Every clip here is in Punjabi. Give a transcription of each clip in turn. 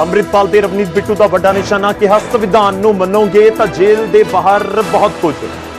ਅੰਮ੍ਰਿਤਪਾਲ ਤੇ ਰਵਨੀਤ ਬਿੱਟੂ ਦਾ ਵੱਡਾ ਨਿਸ਼ਾਨਾ ਕਿਹਾ, ਸੰਵਿਧਾਨ ਨੂੰ ਮੰਨੋਗੇ ਤਾਂ ਜੇਲ੍ਹ ਦੇ ਬਾਹਰ ਬਹੁਤ ਕੁਝ,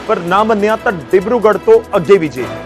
ਪਰ ਨਾ ਮੰਨਿਆ ਤਾਂ ਡਿਬਰੂਗੜ੍ਹ ਤੋਂ ਅੱਗੇ ਵੀ ਜੇਲ੍ਹ।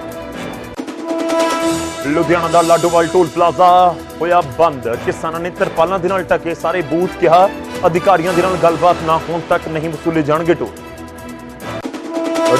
ਲੁਧਿਆਣਾ ਦਾ ਲਾਡੋਵਾਲ ਟੋਲ ਪਲਾਜ਼ਾ ਹੋਇਆ ਬੰਦ। ਕਿਸਾਨਾਂ ਨੇ ਤਰਪਾਲਾਂ ਦੇ ਨਾਲ ਟਕੇ ਸਾਰੇ ਬੂਥ ਕਿਹਾ, ਅਧਿਕਾਰੀਆਂ ਦੇ ਨਾਲ ਗੱਲਬਾਤ ਨਾ ਹੋਣ ਤੱਕ ਨਹੀਂ ਵਸੂਲੇ ਜਾਣਗੇ ਟੋਲ।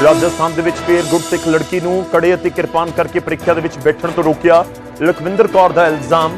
ਰਾਜਸਥਾਨ ਦੇ ਵਿੱਚ ਫੇਰ ਗੁਰਸਿੱਖ ਲੜਕੀ ਨੂੰ ਕੜੇ ਅਤੇ ਕਿਰਪਾਨ ਕਰਕੇ ਪ੍ਰੀਖਿਆ ਦੇ ਵਿੱਚ ਬੈਠਣ ਤੋਂ ਰੋਕਿਆ। ਲਖਵਿੰਦਰ ਕੌਰ ਦਾ ਇਲਜ਼ਾਮ,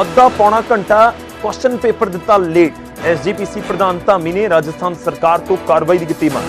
ਅੱਧਾ ਪੌਣਾ ਘੰਟਾ ਕੁਐਸਚਨ ਪੇਪਰ ਦਿੱਤਾ ਲੇਟ ਐਸਜੀਪੀਸੀ ਪ੍ਰਧਾਨ ਧਾਮੀ ਨੇ ਰਾਜਸਥਾਨ ਸਰਕਾਰ ਤੋਂ ਕਾਰਵਾਈ ਦੀ ਕੀਤੀ ਮੰਗ।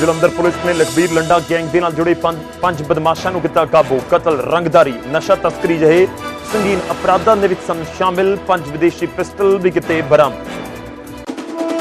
ਜਲੰਧਰ ਪੁਲਿਸ ਨੇ ਲਖਬੀਰ ਲੰਡਾ ਗੈਂਗ ਦੇ ਨਾਲ ਜੁੜੇ ਪੰਜ ਪੰਜ ਬਦਮਾਸ਼ਾਂ ਨੂੰ ਕੀਤਾ ਕਾਬੂ। ਕਤਲ, ਰੰਗਦਾਰੀ, ਨਸ਼ਾ ਤਸਕਰੀ ਜਿਹੇ ਸੰਗੀਨ ਅਪਰਾਧਾਂ ਦੇ ਵਿੱਚ ਸਨ ਸ਼ਾਮਿਲ ਪੰਜ ਵਿਦੇਸ਼ੀ ਪਿਸਟਲ ਵੀ ਕੀਤੇ ਬਰਾਮਦ।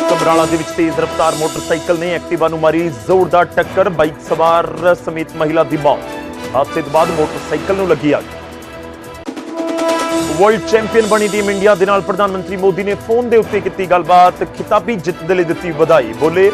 ਸਮਰਾਲਾ ਦੇ ਵਿੱਚ ਤੇਜ਼ ਰਫ਼ਤਾਰ ਮੋਟਰਸਾਈਕਲ ਨੇ ਐਕਟਿਵਾ ਨੂੰ ਮਾਰੀ ਜ਼ੋਰਦਾਰ ਟੱਕਰ। ਬਾਈਕ ਸਵਾਰ ਸਮੇਤ ਮਹਿਲਾ ਦੀ ਮੌਤ। ਹਾਦਸੇ ਤੋਂ ਬਾਅਦ ਮੋਟਰਸਾਈਕਲ ਨੂੰ ਲੱਗੀ ਅੱਗ। ਵਰਲਡ ਚੈਂਪੀਅਨ ਬਣੀ ਟੀਮ ਇੰਡੀਆ ਦੇ ਨਾਲ ਪ੍ਰਧਾਨ ਮੰਤਰੀ ਮੋਦੀ ਨੇ ਫੋਨ ਦੇ ਉੱਤੇ ਕੀਤੀ ਗੱਲਬਾਤ, ਖਿਤਾਬੀ ਜਿੱਤ ਦੇ ਲਈ ਦਿੱਤੀ ਵਧਾਈ, ਬੋਲੇ।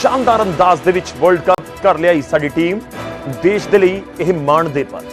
ਸ਼ਾਨਦਾਰ ਅੰਦਾਜ਼ ਦੇ ਵਿੱਚ ਵਰਲਡ ਕੱਪ ਕਰ ਲਿਆਈ ਸਾਡੀ ਟੀਮ, ਦੇਸ਼ ਦੇ ਲਈ ਇਹ ਮਾਣ ਦੇ ਪਲ।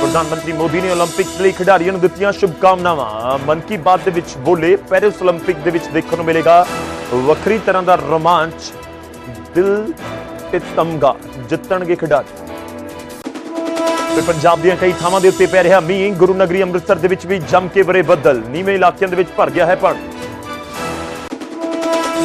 ਪ੍ਰਧਾਨ ਮੰਤਰੀ ਮੋਦੀ ਨੇ 올림픽ਸ ਲਈ ਖਿਡਾਰੀਆਂ ਨੂੰ ਦਿੱਤੀਆਂ ਸ਼ੁਭਕਾਮਨਾਵਾਂ। ਮਨ ਕੀ ਬਾਤ ਦੇ ਵਿੱਚ ਬੋਲੇ, ਪੈਰਿਸ 올림픽 ਦੇ ਵਿੱਚ ਦੇਖਣ ਨੂੰ ਮਿਲੇਗਾ ਵੱਖਰੀ ਤਰ੍ਹਾਂ ਦਾ ਰੋਮਾਂਚ, ਦਿਲ ਤੇ ਤਮਗਾ ਜਿੱਤਣਗੇ ਖਿਡਾਰੀ। ਤੇ ਪੰਜਾਬ ਦੀਆਂ ਕਈ ਥਾਵਾਂ ਦੇ ਉੱਤੇ ਪੈ ਰਿਹਾ ਮੀਂਹ। ਗੁਰੂ ਨਗਰੀ ਅੰਮ੍ਰਿਤਸਰ ਦੇ ਵਿੱਚ ਵੀ ਜਮ ਕੇ ਵਰੇ ਬੱਦਲ। ਨੀਵੇਂ ਇਲਾਕਿਆਂ ਦੇ ਵਿੱਚ ਭਰ ਗਿਆ ਹੈ ਪਾਣੀ।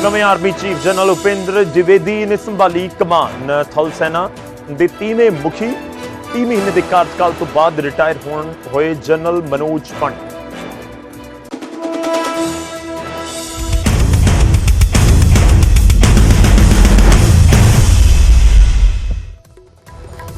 ਨਵੇਂ army chief general Upendra Dwivedi ਨੇ ਸੰਭਾਲੀ ਕਮਾਨ। ਥਲ ਸੈਨਾ ਦੇ ਤੀਵੇਂ ਮੁਖੀ। 3 ਮਹੀਨੇ ਦੇ ਕਾਰਜਕਾਲ ਤੋਂ ਬਾਅਦ ਰਿਟਾਇਰ ਹੋਣ ਹੋਏ ਜਨਰਲ ਮਨੋਜ ਪੰਡ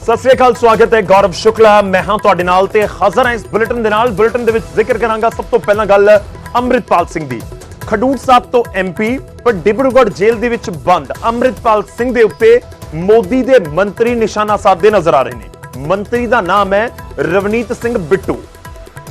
ਸਤਿ ਸ੍ਰੀ ਅਕਾਲ, ਸਵਾਗਤ ਹੈ ਗੌਰਵ ਸ਼ੁਕਲਾ। ਮੈਂ ਹਾਂ ਤੁਹਾਡੇ ਨਾਲ ਤੇ ਹਾਜ਼ਰ ਹਾਂ ਇਸ ਬੁਲੇਟਿਨ ਦੇ ਨਾਲ। ਬੁਲੇਟਿਨ ਦੇ ਵਿੱਚ ਜ਼ਿਕਰ ਕਰਾਂਗਾ ਸਭ ਤੋਂ ਪਹਿਲਾਂ ਗੱਲ ਅੰਮ੍ਰਿਤਪਾਲ ਸਿੰਘ ਦੀ। ਖਡੂਰ ਸਾਹਿਬ ਤੋਂ ਐਮਪੀ ਪਰ ਡਿਬਰੂਗੜ੍ਹ ਜੇਲ੍ਹ ਦੇ ਵਿੱਚ ਬੰਦ। ਅੰਮ੍ਰਿਤਪਾਲ ਸਿੰਘ ਦੇ ਉੱਤੇ ਮੋਦੀ ਦੇ ਮੰਤਰੀ ਨਿਸ਼ਾਨਾ ਸਾਧਦੇ ਨਜ਼ਰ ਆ ਰਹੇ ਨੇ। ਮੰਤਰੀ ਦਾ ਨਾਮ ਹੈ ਰਵਨੀਤ ਸਿੰਘ ਬਿੱਟੂ।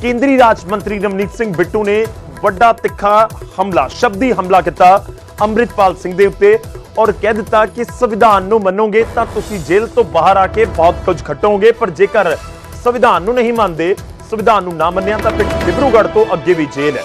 ਕੇਂਦਰੀ ਰਾਜ ਮੰਤਰੀ ਰਵਨੀਤ ਸਿੰਘ ਬਿੱਟੂ ਨੇ ਵੱਡਾ ਤਿੱਖਾ ਹਮਲਾ, ਸ਼ਬਦੀ ਹਮਲਾ ਕੀਤਾ ਅੰਮ੍ਰਿਤਪਾਲ ਸਿੰਘ ਦੇ ਉੱਤੇ। ਔਰ ਕਹਿ ਦਿੱਤਾ ਕਿ ਸੰਵਿਧਾਨ ਨੂੰ ਮੰਨੋਗੇ ਤਾਂ ਤੁਸੀਂ ਜੇਲ੍ਹ ਤੋਂ ਬਾਹਰ ਆ ਕੇ ਬਹੁਤ ਕੁਝ ਖੱਟੋਗੇ, ਪਰ ਜੇਕਰ ਸੰਵਿਧਾਨ ਨੂੰ ਨਹੀਂ ਮੰਨਦੇ, ਸੰਵਿਧਾਨ ਨੂੰ ਨਾ ਮੰਨਿਆ ਤਾਂ ਫਿਰ ਡਿਬਰੂਗੜ੍ਹ ਤੋਂ ਅੱਗੇ ਵੀ ਜੇਲ੍ਹ ਹੈ।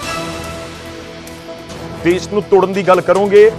ਦੇਸ਼ ਨੂੰ ਤੋੜਨ ਦੀ ਗੱਲ ਕਰੋਗੇ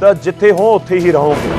ਤਾਂ ਜਿੱਥੇ ਹੋ ਉੱਥੇ ਹੀ ਰਹੋਗੇ।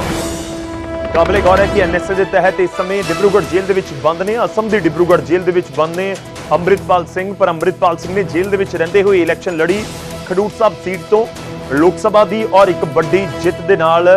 ਕਾਬਲੇ ਗੌਰ ਹੈ ਕਿ ਐਨਐਸਏ ਦੇ ਤਹਿਤ ਇਸ ਸਮੇਂ ਡਿਬਰੂਗੜ੍ਹ ਜੇਲ੍ਹ ਦੇ ਵਿੱਚ ਬੰਦ ਨੇ, ਅਸਮ ਦੀ ਡਿਬਰੂਗੜ੍ਹ ਜੇਲ੍ਹ ਦੇ ਵਿੱਚ ਬੰਦ ਨੇ। ਅੰਮ੍ਰਿਤਪਾਲ ਸਿੰਘ, ਪਰ ਅੰਮ੍ਰਿਤਪਾਲ ਸਿੰਘ ਨੇ ਜੇਲ੍ਹ ਦੇ ਵਿੱਚ ਰਹਿੰਦੇ ਹੋਏ ਇਲੈਕਸ਼ਨ ਲੜੀ। ਖਡੂਰ ਸਾਹਿਬ ਸੀਟ ਤੋਂ ਲੋਕ ਸਭਾ ਦੀ ਔਰ ਇੱਕ ਵੱਡੀ ਜਿੱਤ ਦੇ ਨਾਲ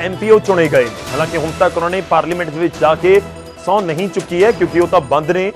ਐਮਪੀਓ ਚੁਣੇ ਗਏ। ਨੇ ਹਾਲਾਂਕਿ ਹੁਣ ਤੱਕ ਉਹਨਾਂ ਨੇ ਪਾਰਲੀਮੈਂਟ ਦੇ ਵਿੱਚ ਜਾ ਕੇ ਸਹੁੰ ਨਹੀਂ ਚੁੱਕੀ ਹੈ, ਕਿਉਂਕਿ ਉਹ ਤਾਂ ਬੰਦ ਨੇ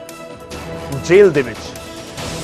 ਜੇਲ੍ਹ ਦੇ ਵਿੱਚ।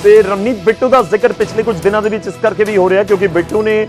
ਤੇ ਰਵਨੀਤ ਬਿੱਟੂ ਦਾ ਜ਼ਿਕਰ ਪਿਛਲੇ ਕੁਝ ਦਿਨਾਂ ਦੇ ਵਿੱਚ ਇਸ ਕਰਕੇ ਵੀ ਹੋ ਰਿਹਾ, ਕਿਉਂਕਿ ਬਿੱਟੂ ਨੇ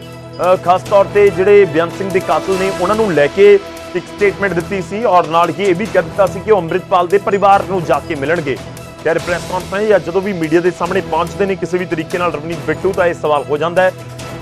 ਖਾਸ ਤੌਰ ਤੇ ਜਿਹੜੇ ਬਿਆਨ ਸਿੰਘ ਦੇ ਕਾਤਲ ਨੇ, ਉਹਨਾਂ ਨੂੰ ਲੈ ਕੇ ਇੱਕ ਸਟੇਟਮੈਂਟ ਦਿੱਤੀ ਸੀ ਔਰ ਨਾਲ ਹੀ ਇਹ ਵੀ ਕਹਿ ਦਿੱਤਾ ਸੀ ਕਿ ਉਹ ਅੰਮ੍ਰਿਤਪਾਲ ਦੇ ਪਰਿਵਾਰ ਨੂੰ ਜਾ ਕੇ ਮਿਲਣਗੇ। ਖੈਰ ਪ੍ਰੈਸ ਕਾਨਫਰੰਸ ਜਾਂ ਜਦੋਂ ਵੀ ਮੀਡੀਆ ਦੇ ਸਾਹਮਣੇ ਪਹੁੰਚਦੇ ਨੇ, ਕਿਸੇ ਵੀ ਤਰੀਕੇ ਨਾਲ ਰਵਨੀਤ ਬਿੱਟੂ ਤਾਂ ਇਹ ਸਵਾਲ ਹੋ ਜਾਂਦਾ ਹੈ।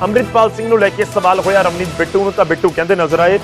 ਅੰਮ੍ਰਿਤਪਾਲ ਸਿੰਘ ਨੂੰ ਲੈ ਕੇ ਸਵਾਲ ਹੋਇਆ, ਰਵਨੀਤ ਬਿੱਟੂ ਨੂੰ ਤਾਂ ਬਿੱਟੂ ਕਹਿੰਦੇ ਨਜ਼ਰ ਆਏ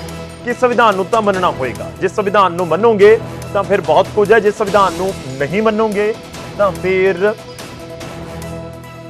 ਕਿ ਸੰਵਿਧਾਨ ਨੂੰ ਤਾਂ ਮੰਨਣਾ ਹੋਏਗਾ। ਜੇ ਸੰਵਿਧਾਨ ਨੂੰ ਮੰਨੋਗੇ, ਤਾਂ ਫਿਰ ਬਹੁਤ ਕੁਝ ਹੈ। ਜੇ ਸੰਵਿਧਾਨ ਨੂੰ ਨਹੀਂ ਮੰਨੋਗੇ, ਤਾਂ ਫਿਰ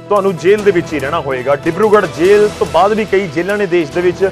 ਤੁਹਾਨੂੰ ਜੇਲ੍ਹ ਦੇ ਵਿੱਚ ਹੀ ਰਹਿਣਾ ਹੋਏਗਾ। ਡਿਬਰੂਗੜ੍ਹ ਜੇਲ੍ਹ ਤੋਂ ਬਾਅਦ ਵੀ ਕਈ ਜੇਲ੍ਹਾਂ ਨੇ ਦੇਸ਼ ਦੇ ਵਿੱਚ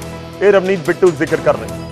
ਇਹ ਰਵਨੀਤ ਬਿੱਟੂ ਜ਼ਿਕਰ ਕਰ ਰਹੇ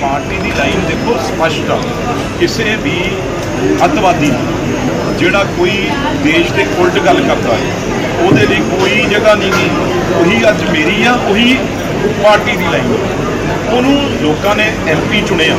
ਪਾਰਟੀ ਦੀ ਲਾਈਨ ਦੇਖੋ, ਸਪਸ਼ਟ ਆ। ਕਿਸੇ ਵੀ ਅੱਤਵਾਦੀ ਨੂੰ ਜਿਹੜਾ ਕੋਈ ਦੇਸ਼ ਦੇ ਉਲਟ ਗੱਲ ਕਰਦਾ ਹੈ, ਉਹਦੇ ਲਈ ਕੋਈ ਜਗ੍ਹਾ ਨਹੀਂ ਗੀ ਉਹੀ ਅੱਜ ਮੇਰੀ ਆ, ਉਹੀ ਪਾਰਟੀ ਦੀ ਲਾਈਨ ਉਹਨੂੰ ਲੋਕਾਂ ਨੇ ਐਮਪੀ ਚੁਣਿਆ।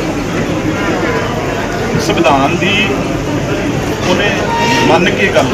ਸੰਵਿਧਾਨ ਦੀ ਉਹਨੇ ਮੰਨ ਕੇ ਗੱਲ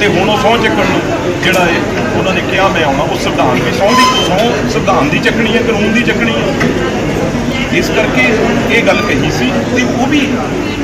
ਤੇ ਹੁਣ ਉਹ ਸਹੁੰ ਚੱਕਣ ਨੂੰ ਜਿਹੜਾ ਹੈ ਉਹਨਾਂ ਨੇ ਕਿਹਾ, ਮੈਂ ਆਉਣਾ। ਉਹ ਸੰਵਿਧਾਨ ਦੀ ਸਹੁੰ ਦੀ, ਸਹੁੰ ਸੰਵਿਧਾਨ ਦੀ ਚੱਕਣੀ ਹੈ, ਕਾਨੂੰਨ ਦੀ ਚੱਕਣੀ ਹੈ। ਇਸ ਕਰਕੇ ਇਹ ਗੱਲ ਕਹੀ ਸੀ। ਤੇ ਉਹ ਵੀ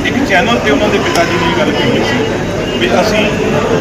ਇੱਕ ਚੈਨਲ ਤੇ ਉਹਨਾਂ ਦੇ ਪਿਤਾ ਜੀ ਨੇ ਇਹ ਗੱਲ ਕਹੀ ਸੀ। ਵੀ ਅਸੀਂ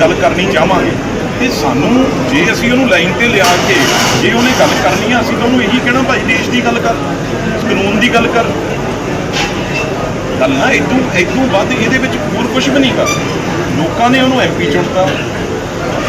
ਗੱਲ ਕਰਨੀ ਚਾਹਾਂਗੇ। ਤੇ ਸਾਨੂੰ ਜੇ ਅਸੀਂ ਉਹਨੂੰ ਲਾਈਨ ਤੇ ਲਿਆ ਕੇ ਜੇ ਉਹਨੇ ਗੱਲ ਕਰਨੀ ਆ, ਅਸੀਂ ਤਾਂ ਉਹਨੂੰ ਇਹੀ ਕਹਿਣਾ, ਭਾਈ ਦੇਸ਼ ਦੀ ਗੱਲ ਕਰ, ਕਾਨੂੰਨ ਦੀ ਗੱਲ ਕਰ। ਗੱਲ ਨਾ ਇਦੋਂ ਇਦੋਂ ਵੱਧ ਇਹਦੇ ਵਿੱਚ ਹੋਰ ਕੁਝ ਵੀ ਨਹੀਂ ਕਰ। ਲੋਕਾਂ ਨੇ ਉਹਨੂੰ ਐਮਪੀ ਚੁਣਤਾ।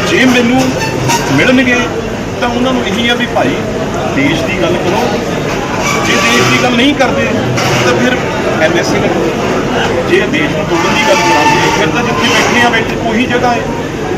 ਜੇ ਮੈਨੂੰ ਮਿਲਣਗੇ, ਤਾਂ ਉਹਨਾਂ ਨੂੰ ਇਹੀ ਆ ਵੀ ਭਾਈ ਦੇਸ਼ ਦੀ ਗੱਲ ਕਰੋ। ਜੇ ਦੇਸ਼ ਦੀ ਗੱਲ ਨਹੀਂ ਕਰਦੇ, ਤਾਂ ਫਿਰ ਐਮਐਸਸੀ ਜੇ ਦੇਸ਼ ਨੂੰ ਤੋੜਨ ਦੀ ਗੱਲ ਕਰਾਂਗੇ ਫਿਰ ਤਾਂ ਜਿੱਥੇ ਬੈਠੇ ਆ ਬੈਠੇ ਉਹੀ ਜਗ੍ਹਾ ਹੈ।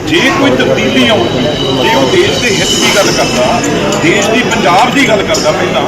ਜੇ ਕੋਈ ਤਬਦੀਲੀ ਆਉਂਦੀ ਜੇ ਉਹ ਦੇਸ਼ ਦੇ ਹਿੱਤ ਦੀ ਗੱਲ ਕਰਦਾ ਦੇਸ਼ ਦੀ ਪੰਜਾਬ ਦੀ ਗੱਲ ਕਰਦਾ ਪਹਿਲਾਂ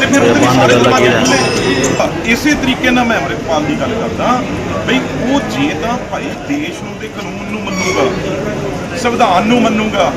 ਤੇ ਫਿਰ ਉਹਦੇ ਸਾਰੇ ਦਰਵਾਜ਼ੇ ਖੁੱਲੇ ਇਸੇ ਤਰੀਕੇ ਨਾਲ ਮੈਂ ਅੰਮ੍ਰਿਤਪਾਲ ਦੀ ਗੱਲ ਕਰਦਾ ਬਈ ਉਹ ਜੇ ਤਾਂ ਭਾਈ ਦੇਸ਼ ਨੂੰ ਤੇ ਕਾਨੂੰਨ ਨੂੰ ਮੰਨੂਗਾ ਸੰਵਿਧਾਨ ਨੂੰ ਮੰਨੂਗਾ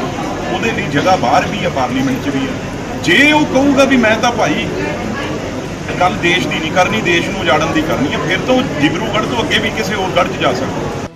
ਉਹਦੇ ਲਈ ਜਗ੍ਹਾ ਬਾਹਰ ਵੀ ਆ ਪਾਰਲੀਮੈਂਟ 'ਚ ਵੀ ਆ। ਜੇ ਉਹ ਕਹੂਗਾ ਵੀ ਮੈਂ ਤਾਂ ਭਾਈ ਗੱਲ ਦੇਸ਼ ਦੀ ਨਹੀਂ ਕਰਨੀ, ਦੇਸ਼ ਨੂੰ ਉਜਾੜਨ ਦੀ ਕਰਨੀ ਹੈ, ਫਿਰ ਤਾਂ ਡਿਬਰੂਗੜ੍ਹ ਤੋਂ ਅੱਗੇ ਵੀ ਕਿਸੇ ਹੋਰ ਗੜ੍ਹ 'ਚ ਜਾ ਸਕਦਾ।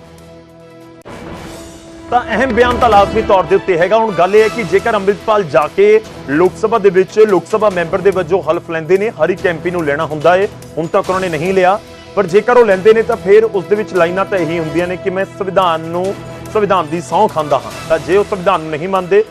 ਤਾਂ ਅਹਿਮ ਬਿਆਨ ਤਾਂ ਲਾਜ਼ਮੀ ਤੌਰ ਦੇ ਉੱਤੇ ਹੈਗਾ। ਹੁਣ ਗੱਲ ਇਹ ਹੈ ਕਿ ਜੇਕਰ ਅੰਮ੍ਰਿਤਪਾਲ ਜਾ ਕੇ ਲੋਕ ਸਭਾ ਦੇ ਵਿੱਚ ਲੋਕ ਸਭਾ ਮੈਂਬਰ ਦੇ ਵਜੋਂ ਹਲਫ ਲੈਂਦੇ ਨੇ, ਹਰ ਇੱਕ ਐਮਪੀ ਨੂੰ ਲੈਣਾ ਹੁੰਦਾ ਹੈ ਹੁਣ ਤੱਕ ਉਹਨਾਂ ਨੇ ਨਹੀਂ ਲਿਆ। ਪਰ ਜੇਕਰ ਉਹ ਲੈਂਦੇ ਨੇ ਤਾਂ ਫਿਰ ਉਸ ਦੇ ਵਿੱਚ ਲਾਈਨਾਂ ਤਾਂ ਇਹੀ ਹੁੰਦੀਆਂ ਨੇ ਕਿ ਮੈਂ ਸੰਵਿਧਾਨ ਨੂੰ, ਸੰਵਿਧਾਨ ਦੀ ਸਹੁੰ ਖਾਂਦਾ ਹਾਂ। ਤਾਂ ਜੇ ਉਹ ਸੰਵਿਧਾਨ ਨੂੰ ਨਹੀਂ ਮੰਨਦੇ,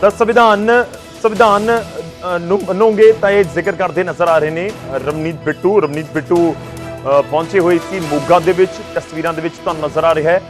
ਤਾਂ ਸੰਵਿਧਾਨ ਸੰਵਿਧਾਨ ਅ, ਨੂੰ ਮੰਨੋਗੇ ਤਾਂ ਇਹ ਜ਼ਿਕਰ ਕਰਦੇ ਨਜ਼ਰ ਆ ਰਹੇ ਨੇ ਰਮਨੀਤ ਬਿੱਟੂ। ਰਮਨੀਤ ਬਿੱਟੂ ਪਹੁੰਚੇ ਹੋਏ ਸੀ ਮੋਗਾ ਦੇ ਵਿੱਚ ਤਸਵੀਰਾਂ ਦੇ ਵਿੱਚ ਤੁਹਾਨੂੰ ਨਜ਼ਰ ਆ ਰਿਹਾ ਹੈ।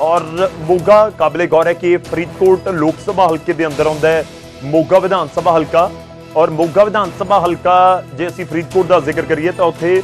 ਔਰ ਮੋਗਾ ਕਾਬਲੇ ਗੌਰ ਹੈ ਕਿ ਫਰੀਦਕੋਟ ਲੋਕ ਸਭਾ ਹਲਕੇ ਦੇ ਅੰਦਰ ਆਉਂਦਾ ਹੈ ਮੋਗਾ ਵਿਧਾਨ ਸਭਾ ਹਲਕਾ। ਔਰ ਮੋਗਾ ਵਿਧਾਨ ਸਭਾ ਹਲਕਾ ਜੇ ਅਸੀਂ ਫਰੀਦਕੋਟ ਦਾ ਜ਼ਿਕਰ ਕਰੀਏ ਤਾਂ ਉੱਥੇ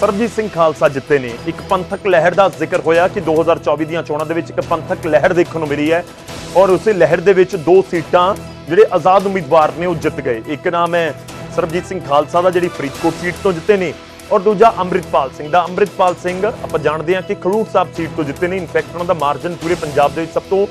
ਸਰਬਜੀਤ ਸਿੰਘ ਖਾਲਸਾ ਜਿੱਤੇ ਨੇ। ਇੱਕ ਪੰਥਕ ਲਹਿਰ ਦਾ ਜ਼ਿਕਰ ਹੋਇਆ ਕਿ 2024 ਦੀਆਂ ਚੋਣਾਂ ਦੇ ਵਿੱਚ ਇੱਕ ਪੰਥਕ ਲਹਿਰ ਦੇਖਣ ਨੂੰ ਮਿਲੀ ਹੈ। ਔਰ ਉਸੇ ਲਹਿਰ ਦੇ ਵਿੱਚ ਦੋ ਸੀਟਾਂ ਜਿਹੜੇ ਆਜ਼ਾਦ ਉਮੀਦਵਾਰ ਨੇ ਉਹ ਜਿੱਤ ਗਏ। ਇੱਕ ਨਾਮ ਹੈ ਸਰਬਜੀਤ ਸਿੰਘ ਖਾਲਸਾ ਦਾ, ਜਿਹੜੀ ਫਰੀਦਕੋਟ ਸੀਟ ਤੋਂ ਜਿੱਤੇ ਨੇ, ਔਰ ਦੂਜਾ ਅੰਮ੍ਰਿਤਪਾਲ ਸਿੰਘ ਦਾ। ਅੰਮ੍ਰਿਤਪਾਲ ਸਿੰਘ, ਆਪਾਂ ਜਾਣਦੇ ਹਾਂ ਕਿ ਖਡੂਰ ਸਾਹਿਬ ਸੀਟ ਤੋਂ ਜਿੱਤੇ ਨੇ। ਇਨਫੈਕਟ ਉਹਨਾਂ ਦਾ ਮਾਰਜਨ ਪੂਰੇ ਪੰਜਾਬ ਦੇ ਵਿੱਚ ਸਭ ਤੋਂ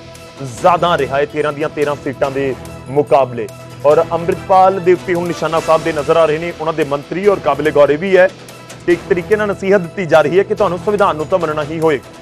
ਜ਼ਿਆਦਾ ਰਿਹਾ ਹੈ 13 ਦੀਆਂ 13 ਸੀਟਾਂ ਦੇ ਮੁਕਾਬਲੇ। ਔਰ ਅੰਮ੍ਰਿਤਪਾਲ ਦੇ ਉੱਤੇ ਹੁਣ ਨਿਸ਼ਾਨਾ ਸਾਹਿਬ ਦੇ ਨਜ਼ਰ ਆ ਰਹੇ ਨੇ, ਉਹਨਾਂ ਦੇ ਮੰਤਰੀ ਔਰ ਕਾਬਲੇ ਗੌਰੇ ਵੀ ਹੈ ਕਿ ਇੱਕ ਤਰੀਕੇ ਨਾਲ ਨਸੀਹਤ ਦਿੱਤੀ ਜਾ ਰਹੀ ਹੈ ਕਿ ਤੁਹਾਨੂੰ ਸੰਵਿਧਾਨ ਨੂੰ ਤਾਂ ਮੰਨਣਾ ਹੀ ਹੋਏਗਾ।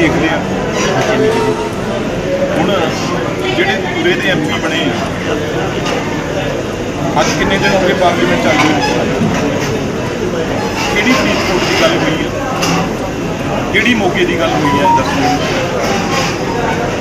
ਦੇਖਦੇ ਨੇ ਹੁਣ ਜਿਹੜੇ ਪੂਰੇ ਦੇ ਐਮਪੀ ਬਣੇ ਆ, ਅੱਜ ਕਿੰਨੇ ਦਿਨ ਹੋ ਗਏ ਪਾਰਲੀਮੈਂਟ ਚੱਲ ਰਹੀ ਕਿਹੜੀ ਫਰੀਦਕੋਟ ਦੀ ਗੱਲ ਹੋਈ ਹੈ? ਕਿਹੜੀ ਮੋਗੇ ਦੀ ਗੱਲ ਹੋਈ ਹੈ? ਦੱਸੋ।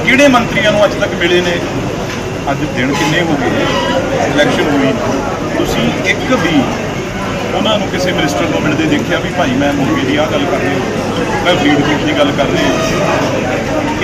ਕਿਹੜੇ ਮੰਤਰੀਆਂ ਨੂੰ ਅੱਜ ਤੱਕ ਮਿਲੇ ਨੇ? ਅੱਜ ਦਿਨ ਕਿੰਨੇ ਹੋ ਗਏ? ਇਲੈਕਸ਼ਨ ਹੋਈ। ਤੁਸੀਂ ਇੱਕ ਵੀ ਉਹਨਾਂ ਨੂੰ ਕਿਸੇ ਮਿਨਿਸਟਰ ਨੂੰ ਮਿਲਦੇ ਦੇਖਿਆ ਵੀ ਭਾਈ ਮੈਂ ਮੋਗੇ ਦੀ ਆਹ ਗੱਲ ਕਰ ਰਿਹਾ, ਮੈਂ ਫਰੀਦਕੋਟ ਦੀ ਗੱਲ ਕਰ ਰਿਹਾ।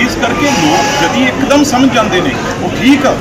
ਇਸ ਕਰਕੇ ਲੋਕ ਜਦੀ ਇੱਕਦਮ ਸਮਝ ਜਾਂਦੇ ਨੇ, ਉਹ ਠੀਕ ਆ,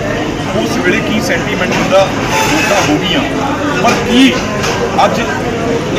ਉਸ ਵੇਲੇ ਕੀ ਸੈਂਟੀਮੈਂਟ ਹੁੰਦਾ, ਲੋਕਾਂ ਹੋ ਗਈਆਂ। ਪਰ ਕੀ ਅੱਜ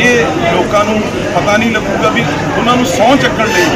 ਇਹ ਲੋਕਾਂ ਨੂੰ ਪਤਾ ਨਹੀਂ ਲੱਗੂਗਾ ਵੀ ਉਹਨਾਂ ਨੂੰ ਸਹੁੰ ਚੱਕਣ ਲਈ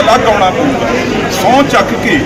ਅਲੱਗ ਆਉਣਾ ਪਊਗਾ। ਸਹੁੰ ਚੱਕ ਕੇ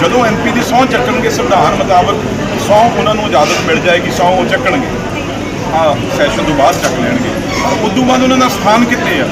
ਜਦੋਂ ਐਮਪੀ ਦੀ ਸਹੁੰ ਚੱਕਣਗੇ ਸੰਵਿਧਾਨ ਮੁਤਾਬਕ ਸਹੁੰ ਉਹਨਾਂ ਨੂੰ ਇਜਾਜ਼ਤ ਮਿਲ ਜਾਏਗੀ, ਸਹੁੰ ਉਹ ਚੱਕਣਗੇ। ਆ ਸੈਸ਼ਨ ਤੋਂ ਬਾਅਦ ਚੱਕ ਲੈਣਗੇ। ਪਰ ਤੋਂ ਬਾਅਦ ਉਹਨਾਂ ਦਾ ਸਥਾਨ ਕਿੱਥੇ ਆ?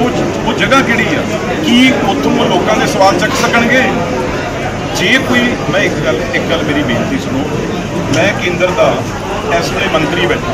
ਉਹ ਉਹ ਜਗ੍ਹਾ ਕਿਹੜੀ ਆ? ਕੀ ਉੱਥੋਂ ਲੋਕਾਂ ਦੇ ਸਵਾਲ ਚੱਕ ਸਕਣਗੇ? ਜੇ ਕੋਈ, ਮੈਂ ਇੱਕ ਗੱਲ ਇੱਕ ਗੱਲ ਮੇਰੀ ਬੇਨਤੀ ਸੁਣੋ। ਮੈਂ ਕੇਂਦਰ ਦਾ ਇਸ ਵੇਲੇ ਮੰਤਰੀ ਬੈਠਾ।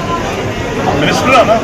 ਮਿਨਿਸਟਰ ਆ ਨਾ।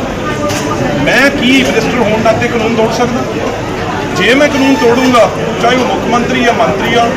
ਮੈਂ ਕੀ ਮਿਨਿਸਟਰ ਹੋਣ ਨਾਤੇ ਕਾਨੂੰਨ ਤੋੜ ਸਕਦਾ? ਜੇ ਮੈਂ ਕਾਨੂੰਨ ਤੋੜੂੰਗਾ, ਚਾਹੇ ਉਹ ਮੁੱਖ ਮੰਤਰੀ ਜਾਂ ਮੰਤਰੀ ਆ,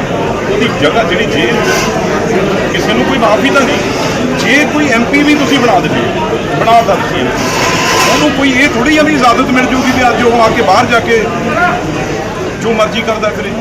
ਉਹਦੀ ਜਗ੍ਹਾ ਜਿਹੜੀ ਜੇਲ੍ਹ ਕਿਸੇ ਨੂੰ ਕੋਈ ਮਾਫੀ ਤਾਂ ਨਹੀਂ। ਜੇ ਕੋਈ ਐਮਪੀ ਵੀ ਤੁਸੀਂ ਬਣਾ ਦਿੰਦੇ ਬਣਾ ਦਿੱਤਾ ਉਹਨੂੰ ਕੋਈ ਇਹ ਥੋੜੀ ਆ ਵੀ ਇਜਾਜ਼ਤ ਮਿਲ ਜੂਗੀ ਵੀ ਅੱਜ ਉਹ ਆ ਕੇ ਬਾਹਰ ਜਾ ਕੇ ਜੋ ਮਰਜ਼ੀ ਕਰਦਾ ਫਿਰੇ।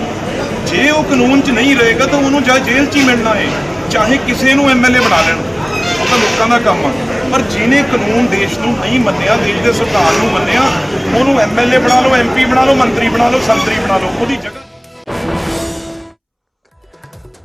ਜੇ ਉਹ ਕਾਨੂੰਨ 'ਚ ਨਹੀਂ ਰਹੇਗਾ ਤਾਂ ਉਹਨੂੰ ਜਾਂ ਜੇਲ੍ਹ 'ਚ ਹੀ ਮਿਲਣਾ ਹੈ ਚਾਹੇ ਕਿਸੇ ਨੂੰ ਐਮਐਲਏ ਬਣਾ ਲੈਣ। ਉਹ ਤਾਂ ਲੋਕਾਂ ਦਾ ਕੰਮ ਆ। ਪਰ ਜਿਹਨੇ ਕਾਨੂੰਨ ਦੇਸ਼ ਨੂੰ ਨਹੀਂ ਮੰਨਿਆ, ਦੇਸ਼ ਦੇ ਸੰਵਿਧਾਨ ਨੂੰ ਮੰਨਿਆ, ਉਹਨੂੰ ਐਮਐਲਏ ਬਣਾ ਲਓ ਐਮਪੀ ਬਣਾ ਲਓ, ਮੰਤਰੀ ਬਣਾ ਲਓ, ਸੰਤਰੀ ਬਣਾ ਲਓ, ਉਹਦੀ ਜਗ੍ਹਾ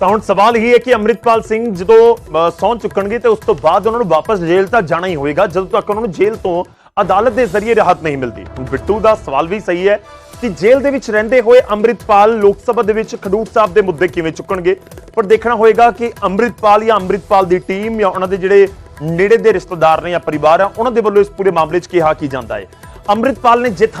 ਤਾਂ ਹੁਣ ਸਵਾਲ ਇਹ ਹੈ ਕਿ ਅੰਮ੍ਰਿਤਪਾਲ ਸਿੰਘ ਜਦੋਂ ਅ, ਸਹੁੰ ਚੁੱਕਣਗੇ ਤੇ ਉਸ ਤੋਂ ਬਾਅਦ ਉਹਨਾਂ ਨੂੰ ਵਾਪਸ ਜੇਲ੍ਹ ਤਾਂ ਜਾਣਾ ਹੀ ਹੋਏਗਾ ਜਦੋਂ ਤੱਕ ਉਹਨਾਂ ਨੂੰ ਜੇਲ੍ਹ ਤੋਂ ਅਦਾਲਤ ਦੇ ਜ਼ਰੀਏ ਰਾਹਤ ਨਹੀਂ ਮਿਲਦੀ। ਬਿੱਟੂ ਦਾ ਸਵਾਲ ਵੀ ਸਹੀ ਹੈ ਕਿ ਜੇਲ੍ਹ ਦੇ ਵਿੱਚ ਰਹਿੰਦੇ ਹੋਏ ਅੰਮ੍ਰਿਤਪਾਲ ਲੋਕ ਸਭਾ ਦੇ ਵਿੱਚ ਖਡੂਰ ਸਾਹਿਬ ਦੇ ਮੁੱਦੇ ਕਿਵੇਂ ਚੁੱਕਣਗੇ? ਪਰ ਦੇਖਣਾ ਹੋਏਗਾ ਕਿ ਅੰਮ੍ਰਿਤਪਾਲ ਜਾਂ ਅੰਮ੍ਰਿਤਪਾਲ ਦੀ ਟੀਮ ਜਾਂ ਉਹਨਾਂ ਦੇ ਜਿਹੜੇ ਨੇੜੇ ਦੇ ਰਿਸ਼ਤੇਦਾਰ ਨੇ ਜਾਂ ਪਰਿਵਾਰ ਆ ਉਹਨਾਂ ਦੇ ਵੱਲੋਂ ਇਸ ਪੂਰੇ ਮਾਮਲੇ 'ਚ ਕਿਹਾ ਕੀ ਜਾਂਦਾ ਹੈ? ਅੰਮ੍ਰਿਤਪਾਲ ਨੇ ਜਿੱਤ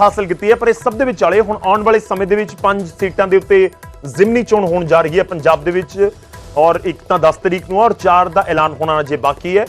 ਹਾਸਲ ਕੀਤੀ ਹੈ ਪਰ ਇਸ ਸਭ ਦੇ ਵਿਚਾਲੇ ਹੁਣ ਆਉਣ ਵਾਲੇ ਸਮੇਂ ਦੇ ਵਿੱਚ ਪੰਜ ਸੀਟਾਂ ਦੇ ਉੱਤੇ ਜ਼ਿਮਨੀ ਚੋਣ ਹੋਣ ਜਾ ਰਹੀ ਹੈ ਪੰਜਾਬ ਦੇ ਵਿੱਚ ਔਰ ਇੱਕ ਤਾਂ 10 ਤਰੀਕ ਨੂੰ ਔਰ 4 ਦਾ ਐਲਾਨ ਹੋਣਾ ਅਜੇ ਬਾਕੀ ਹੈ।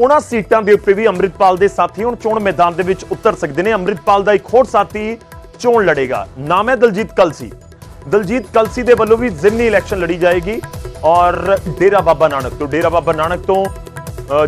ਉਹਨਾਂ ਸੀਟਾਂ ਦੇ ਉੱਤੇ ਵੀ ਅੰਮ੍ਰਿਤਪਾਲ ਦੇ ਸਾਥੀ ਹੁਣ ਚੋਣ ਮੈਦਾਨ ਦੇ ਵਿੱਚ ਉਤਰ ਸਕਦੇ ਨੇ। ਅੰਮ੍ਰਿਤਪਾਲ ਦਾ ਇੱਕ ਹੋਰ ਸਾਥੀ ਚੋਣ ਲੜੇਗਾ। ਨਾਮ ਹੈ ਦਲਜੀਤ ਕਲਸੀ। ਦਲਜੀਤ ਕਲਸੀ ਦੇ ਵੱਲੋਂ ਵੀ ਜ਼ਿਮਨੀ ਇਲੈਕਸ਼ਨ ਲੜੀ ਜਾਏਗੀ ਔਰ ਡੇਰਾ ਬਾਬਾ ਨਾਨਕ ਤੋਂ। ਡੇਰਾ ਬਾਬਾ ਨਾਨਕ ਤੋਂ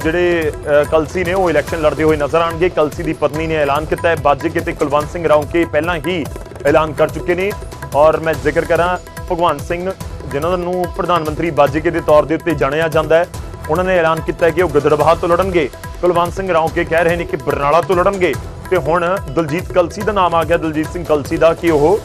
ਜਿਹੜੇ ਕਲਸੀ ਨੇ ਉਹ ਇਲੈਕਸ਼ਨ ਲੜਦੇ ਹੋਏ ਨਜ਼ਰ ਆਣਗੇ ਕਲਸੀ ਦੀ ਪਤਨੀ ਨੇ ਐਲਾਨ ਕੀਤਾ ਹੈ। ਬਾਜੇ ਤੇ ਕੁਲਵੰਤ ਸਿੰਘ ਰਾਉਂਕੇ ਪਹਿਲਾਂ ਹੀ ਐਲਾਨ ਕਰ ਚੁੱਕੇ ਨੇ। ਔਰ ਮੈਂ ਜ਼ਿਕਰ ਕਰਾਂ ਭਗਵੰਤ ਸਿੰਘ, ਜਿਨ੍ਹਾਂ ਨੂੰ ਪ੍ਰਧਾਨ ਮੰਤਰੀ ਬਾਜੀਕੇ ਦੇ ਤੌਰ ਦੇ ਉੱਤੇ ਜਾਣਿਆ ਜਾਂਦਾ ਹੈ, ਉਹਨਾਂ ਨੇ ਐਲਾਨ ਕੀਤਾ ਕਿ ਉਹ ਗਿੱਦੜਬਾਹਾ ਤੋਂ ਲੜਨਗੇ। ਕੁਲਵੰਤ ਸਿੰਘ ਰਾਉਂਕੇ ਕਹਿ ਰਹੇ ਨੇ ਕਿ ਬਰਨਾਲਾ ਤੋਂ ਲੜਨਗੇ। ਤੇ ਹੁਣ ਦਲਜੀਤ ਕਲਸੀ ਦਾ ਨਾਮ ਆ ਗਿਆ। ਦਲਜੀਤ ਸਿੰਘ ਕਲਸੀ ਦਾ ਕਿ ਉਹ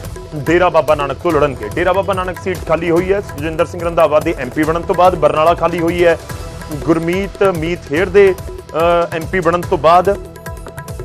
ਡੇਰਾ ਬਾਬਾ ਨਾਨਕ ਤੋਂ ਲੜਨਗੇ। ਡੇਰਾ ਬਾਬਾ ਨਾਨਕ ਸੀਟ ਖਾਲੀ ਹੋਈ ਹੈ। ਸੁਜਿੰਦਰ ਸਿੰਘ ਰੰਧਾਵਾ ਦੇ ਐਮਪੀ ਬਣਨ ਤੋਂ ਬਾਅਦ ਬਰਨਾਲਾ ਖਾਲੀ ਹੋਈ ਹੈ। ਗੁਰਮੀਤ, ਮੀਤ ਹੇਰ ਦੇ ਐਮਪੀ ਬਣਨ ਤੋਂ ਬਾਅਦ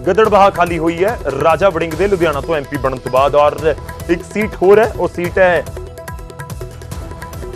ਗਦੜਬਾਹਾ ਖਾਲੀ ਹੋਈ ਹੈ। ਰਾਜਾ ਵੜਿੰਗ ਦੇ ਲੁਧਿਆਣਾ ਤੋਂ ਐਮਪੀ ਬਣਨ ਤੋਂ ਬਾਅਦ ਔਰ ਇੱਕ ਸੀਟ ਹੋਰ ਹੈ। ਉਹ ਸੀਟ ਹੈ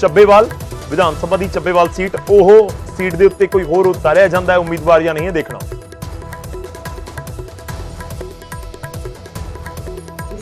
ਚੱਬੇਵਾਲ, ਵਿਧਾਨ ਸਭਾ ਦੀ ਚੱਬੇਵਾਲ ਸੀਟ ਉਹ ਸੀਟ ਦੇ ਉੱਤੇ ਕੋਈ ਹੋਰ ਉਤਾਰਿਆ ਜਾਂਦਾ ਹੈ ਉਮੀਦਵਾਰ ਜਾਂ ਨਹੀਂ ਹੈ ਦੇਖਣਾ।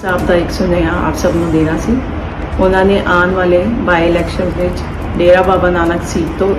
ਸਾਹਿਬ ਦਾ ਇੱਕ ਸੁਨੇਹਾ ਆਪ ਸਭ ਨੂੰ ਦੇਣਾ ਸੀ। ਉਹਨਾਂ ਨੇ ਆਉਣ ਵਾਲੇ ਬਾਈ ਇਲੈਕਸ਼ਨ ਵਿੱਚ ਡੇਰਾ ਬਾਬਾ ਨਾਨਕ ਸੀਟ ਤੋਂ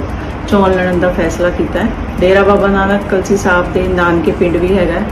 ਚੋਣ ਲੜਨ ਦਾ ਫੈਸਲਾ ਕੀਤਾ ਹੈ। ਡੇਰਾ ਬਾਬਾ ਨਾਨਕ ਕਲਸੀ ਸਾਹਿਬ ਦੇ ਨਾਨਕੇ ਪਿੰਡ ਵੀ ਹੈਗਾ ਹੈ।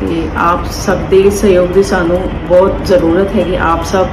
ਤੇ ਆਪ ਸਭ ਦੇ ਸਹਿਯੋਗ ਦੀ ਸਾਨੂੰ ਬਹੁਤ ਜ਼ਰੂਰਤ ਹੈਗੀ। ਆਪ ਸਭ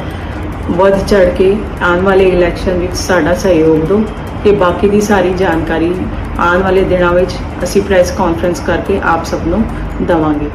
ਵੱਧ ਚੜ ਕੇ ਆਉਣ ਵਾਲੇ ਇਲੈਕਸ਼ਨ ਵਿੱਚ ਸਾਡਾ ਸਹਿਯੋਗ ਦਿਓ ਤੇ ਬਾਕੀ ਦੀ ਸਾਰੀ ਜਾਣਕਾਰੀ ਆਉਣ ਵਾਲੇ ਦਿਨਾਂ ਵਿੱਚ ਅਸੀਂ ਪ੍ਰੈਸ ਕਾਨਫਰੰਸ ਕਰਕੇ ਆਪ ਸਭ ਨੂੰ ਦਵਾਂਗੇ।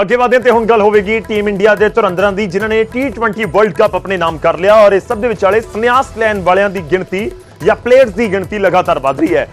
ਅੱਗੇ ਵਧਦੇ ਤੇ ਹੁਣ ਗੱਲ ਹੋਵੇਗੀ ਟੀਮ ਇੰਡੀਆ ਦੇ ਧੁਰੰਦਰਾਂ ਦੀ, ਜਿਨ੍ਹਾਂ ਨੇ T20 ਵਰਲਡ ਕੱਪ ਆਪਣੇ ਨਾਮ ਕਰ ਲਿਆ ਔਰ ਇਸ ਸਭ ਦੇ ਵਿਚਾਲੇ ਸੰਨਿਆਸ ਲੈਣ ਵਾਲਿਆਂ ਦੀ ਗਿਣਤੀ ਜਾਂ ਪਲੇਅਰਸ ਦੀ ਗਿਣਤੀ ਲਗਾਤਾਰ ਵਧ ਰਹੀ ਹੈ।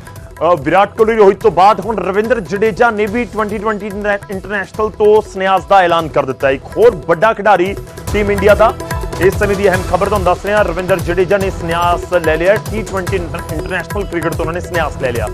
ਵਿਰਾਟ ਕੋਹਲੀ ਰੋਹਿਤ ਤੋਂ ਬਾਅਦ ਹੁਣ ਰਵਿੰਦਰ ਜਡੇਜਾ ਨੇ ਵੀ 2020 ਇੰਟਰਨੈ- ਇੰਟਰਨੈਸ਼ਨਲ ਤੋਂ ਸੰਨਿਆਸ ਦਾ ਐਲਾਨ ਕਰ ਦਿੱਤਾ ਹੈ। ਇੱਕ ਹੋਰ ਵੱਡਾ ਖਿਡਾਰੀ ਟੀਮ ਇੰਡੀਆ ਦਾ, ਇਸ ਸਮੇਂ ਦੀ ਅਹਿਮ ਖਬਰ ਤੁਹਾਨੂੰ ਦੱਸ ਰਹੇ ਹਾਂ ਰਵਿੰਦਰ ਜਡੇਜਾ ਨੇ ਸੰਨਿਆਸ ਲੈ ਲਿਆ। T20 ਇੰਟਰ- ਇੰਟਰਨੈਸ਼ਨਲ ਕ੍ਰਿਕਟ ਤੋਂ ਉਹਨਾਂ ਨੇ ਸੰਨਿਆਸ ਲੈ ਲਿਆ।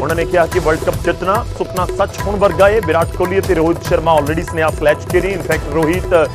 ਉਹਨਾਂ ਨੇ ਕਿਹਾ ਕਿ ਵਰਲਡ ਕੱਪ ਜਿੱਤਣਾ ਸੁਪਨਾ ਸੱਚ ਹੋਣ ਵਰਗਾ ਹੈ ਵਿਰਾਟ ਕੋਹਲੀ ਅਤੇ ਰੋਹਿਤ ਸ਼ਰਮਾ ਆਲਰੇਡੀ ਸੰਨਿਆਸ ਲੈ ਚੁੱਕੇ ਨੇ। ਇਨਫੈਕਟ ਰੋਹਿਤ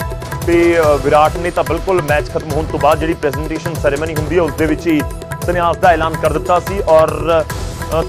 ਤੇ ਵਿਰਾਟ ਨੇ ਤਾਂ ਬਿਲਕੁਲ ਮੈਚ ਖਤਮ ਹੋਣ ਤੋਂ ਬਾਅਦ ਜਿਹੜੀ ਪ੍ਰੈਜੈਂਟੇਸ਼ਨ ਸੈਰੇਮਨੀ ਹੁੰਦੀ ਹੈ, ਉਸ ਦੇ ਵਿੱਚ ਹੀ ਸੰਨਿਆਸ ਦਾ ਐਲਾਨ ਕਰ ਦਿੱਤਾ ਸੀ ਔਰ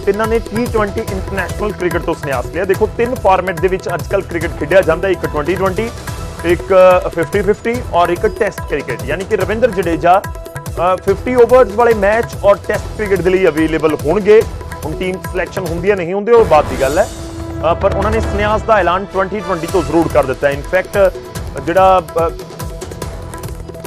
ਤਿੰਨਾਂ ਨੇ T20 ਇੰਟਰਨੈਸ਼ਨਲ ਕ੍ਰਿਕਟ ਤੋਂ ਸੰਨਿਆਸ ਲਿਆ। ਦੇਖੋ ਤਿੰਨ ਫਾਰਮੈਟ ਦੇ ਵਿੱਚ ਅੱਜਕੱਲ ਕ੍ਰਿਕਟ ਖੇਡਿਆ ਜਾਂਦਾ ਹੈ, ਇੱਕ 2020 ਇੱਕ 50-50 ਔਰ ਇੱਕ ਟੈਸਟ ਕ੍ਰਿਕਟ ਯਾਨੀ ਕਿ ਰਵਿੰਦਰ ਜਡੇਜਾ ਅ, 50 ਓਵਰਸ ਵਾਲੇ ਮੈਚ ਔਰ ਟੈਸਟ ਕ੍ਰਿਕਟ ਦੇ ਲਈ ਅਵੇਲੇਬਲ ਹੋਣਗੇ। ਹੁਣ ਟੀਮ ਸਿਲੈਕਸ਼ਨ ਹੁੰਦੀ ਹੈ ਨਹੀਂ ਹੁੰਦੀ ਉਹ ਬਾਤ ਦੀ ਗੱਲ ਹੈ। ਪਰ ਉਹਨਾਂ ਨੇ ਸੰਨਿਆਸ ਦਾ ਐਲਾਨ 2020 ਤੋਂ ਜ਼ਰੂਰ ਕਰ ਦਿੱਤਾ ਇਨਫੈਕਟ ਜਿਹੜਾ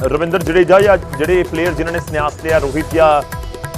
ਰਵਿੰਦਰ ਜਡੇਜਾ ਜਾਂ ਜਿਹੜੇ ਪਲੇਅਰ ਜਿਨ੍ਹਾਂ ਨੇ ਸੰਨਿਆਸ ਲਿਆ ਰੋਹਿਤ ਜਾਂ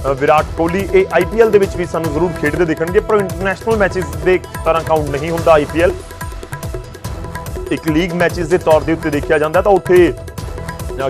ਵਿਰਾਟ ਕੋਹਲੀ, ਇਹ ਆਈਪੀਐਲ ਦੇ ਵਿੱਚ ਵੀ ਸਾਨੂੰ ਜ਼ਰੂਰ ਖੇਡਦੇ ਦੇਖਣਗੇ, ਪਰ ਇੰਟਰਨੈਸ਼ਨਲ ਮੈਚਸ ਦੇ ਤਰ੍ਹਾਂ ਕਾਊਂਟ ਨਹੀਂ ਹੁੰਦਾ ਆਈਪੀਐਲ ਇੱਕ ਲੀਗ ਮੈਚਸ ਦੇ ਤੌਰ ਦੇ ਉੱਤੇ ਦੇਖਿਆ ਜਾਂਦਾ, ਤਾਂ ਉੱਥੇ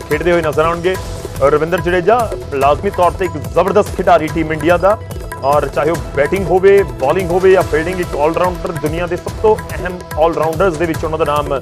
ਖੇਡਦੇ ਹੋਏ ਨਜ਼ਰ ਆਉਣਗੇ। ਰਵਿੰਦਰ ਜਡੇਜਾ, ਲਾਜ਼ਮੀ ਤੌਰ ਤੇ ਇੱਕ ਜ਼ਬਰਦਸਤ ਖਿਡਾਰੀ ਟੀਮ ਇੰਡੀਆ ਦਾ, ਔਰ ਚਾਹੇ ਉਹ ਬੈਟਿੰਗ ਹੋਵੇ ਬੋਲਿੰਗ ਹੋਵੇ ਜਾਂ ਫੀਲਡਿੰਗ ਇੱਕ ਆਲਰਾਊਂਡਰ ਦੁਨੀਆ ਦੇ ਸਭ ਤੋਂ ਅਹਿਮ ਆਲਰਾਊਂਡਰਸ ਦੇ ਵਿੱਚ ਉਹਨਾਂ ਦਾ ਨਾਮ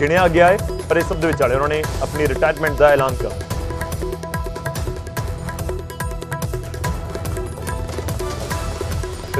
ਗਿਣਿਆ ਗਿਆ ਹੈ। ਪਰ ਇਸ ਸਭ ਦੇ ਵਿਚਾਲੇ ਉਹਨਾਂ ਨੇ ਆਪਣੀ ਰਿਟਾਇਰਮੈਂਟ ਦਾ ਐਲਾਨ ਕਰ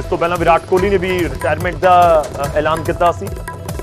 ਇਸ ਤੋਂ ਪਹਿਲਾਂ ਵਿਰਾਟ ਕੋਹਲੀ ਨੇ ਵੀ ਰਿਟਾਇਰਮੈਂਟ ਦਾ ਐਲਾਨ ਕੀਤਾ ਸੀ।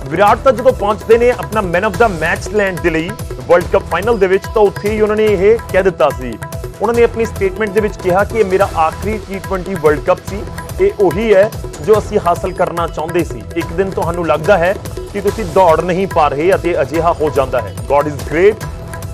ਵਿਰਾਟ ਤਾਂ ਜਦੋਂ ਪਹੁੰਚਦੇ ਨੇ ਆਪਣਾ ਮੈਨ ਆਫ ਦਾ ਮੈਚ ਲੈਣ ਦੇ ਲਈ ਵਰਲਡ ਕੱਪ ਫਾਈਨਲ ਦੇ ਵਿੱਚ, ਤਾਂ ਉੱਥੇ ਹੀ ਉਹਨਾਂ ਨੇ ਇਹ ਕਹਿ ਦਿੱਤਾ ਸੀ। ਉਹਨਾਂ ਨੇ ਆਪਣੀ ਸਟੇਟਮੈਂਟ ਦੇ ਵਿੱਚ ਕਿਹਾ ਕਿ ਇਹ ਮੇਰਾ ਆਖਰੀ T20 ਵਰਲਡ ਕੱਪ ਸੀ। ਇਹ ਉਹੀ ਹੈ ਜੋ ਅਸੀਂ ਹਾਸਲ ਕਰਨਾ ਚਾਹੁੰਦੇ ਸੀ। ਇੱਕ ਦਿਨ ਤੁਹਾਨੂੰ ਲੱਗਦਾ ਹੈ ਕਿ ਤੁਸੀਂ ਦੌੜ ਨਹੀਂ ਪਾ ਰਹੇ ਅਤੇ ਅਜਿਹਾ ਹੋ ਜਾਂਦਾ ਹੈ। ਗੋਡ ਇਜ਼ ਗ੍ਰੇਟ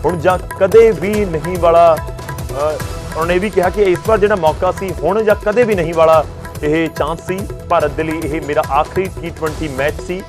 ਹੁਣ ਜਾਂ ਕਦੇ ਵੀ ਨਹੀਂ ਵਾਲਾ ਅਹ ਉਹਨਾਂ ਨੇ ਇਹ ਵੀ ਕਿਹਾ ਕਿ ਇਸ ਵਾਰ ਜਿਹੜਾ ਮੌਕਾ ਸੀ, ਹੁਣ ਜਾਂ ਕਦੇ ਵੀ ਨਹੀਂ ਵਾਲਾ ਇਹ ਚਾਂਸ ਸੀ। ਭਾਰਤ ਦੇ ਲਈ ਇਹ ਮੇਰਾ ਆਖਰੀ T20 ਮੈਚ ਸੀ।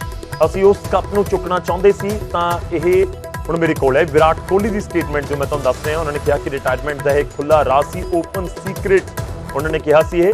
ਅਸੀਂ ਉਸ ਕੱਪ ਨੂੰ ਚੁੱਕਣਾ ਚਾਹੁੰਦੇ ਸੀ, ਤਾਂ ਇਹ ਹੁਣ ਮੇਰੇ ਕੋਲ ਹੈ। ਵਿਰਾਟ ਕੋਹਲੀ ਦੀ ਸਟੇਟਮੈਂਟ ਜੋ ਮੈਂ ਤੁਹਾਨੂੰ ਦੱਸ ਰਿਹਾ, ਉਹਨਾਂ ਨੇ ਕਿਹਾ ਕਿ ਰਿਟਾਇਰਮੈਂਟ ਦਾ ਇਹ ਖੁੱਲਾ ਰਾਹ ਸੀ ਓਪਨ ਸੀਕ੍ਰੀਟ ਉਹਨਾਂ ਨੇ ਕਿਹਾ ਸੀ ਇਹ।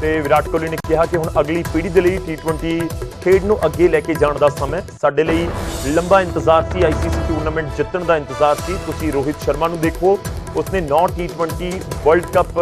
ਤੇ ਵਿਰਾਟ ਕੋਹਲੀ ਨੇ ਕਿਹਾ ਕਿ ਹੁਣ ਅਗਲੀ ਪੀੜ੍ਹੀ ਦੇ ਲਈ T20 ਖੇਡ ਨੂੰ ਅੱਗੇ ਲੈ ਕੇ ਜਾਣ ਦਾ ਸਮਾਂ ਸਾਡੇ ਲਈ ਲੰਬਾ ਇੰਤਜ਼ਾਰ ਸੀ ਆਈਸੀਸੀ ਟੂਰਨਾਮੈਂਟ ਜਿੱਤਣ ਦਾ ਇੰਤਜ਼ਾਰ ਸੀ। ਤੁਸੀਂ ਰੋਹਿਤ ਸ਼ਰਮਾ ਨੂੰ ਦੇਖੋ, ਉਸਨੇ 9 T20 ਵਰਲਡ ਕੱਪ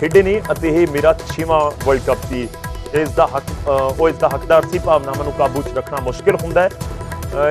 ਖੇਡੇ ਨੇ ਅਤੇ ਇਹ ਮੇਰਾ 6ਵਾਂ ਵਰਲਡ ਕੱਪ ਸੀ। ਇਸ ਦਾ ਹੱਕ ਉਹ ਇਸ ਦਾ ਹੱਕਦਾਰ ਸੀ, ਭਾਵਨਾਵਾਂ ਨੂੰ ਕਾਬੂ 'ਚ ਰੱਖਣਾ ਮੁਸ਼ਕਿਲ ਹੁੰਦਾ ਹੈ।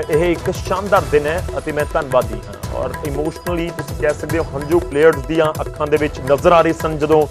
ਇਹ ਇੱਕ ਸ਼ਾਨਦਾਰ ਦਿਨ ਹੈ ਅਤੇ ਮੈਂ ਧੰਨਵਾਦੀ ਹਾਂ। ਔਰ ਇਮੋਸ਼ਨਲੀ ਤੁਸੀਂ ਕਹਿ ਸਕਦੇ ਹੋ, ਹੰਝੂ ਪਲੇਅਰਸ ਦੀਆਂ ਅੱਖਾਂ ਦੇ ਵਿੱਚ ਨਜ਼ਰ ਆ ਰਹੇ ਸਨ ਜਦੋਂ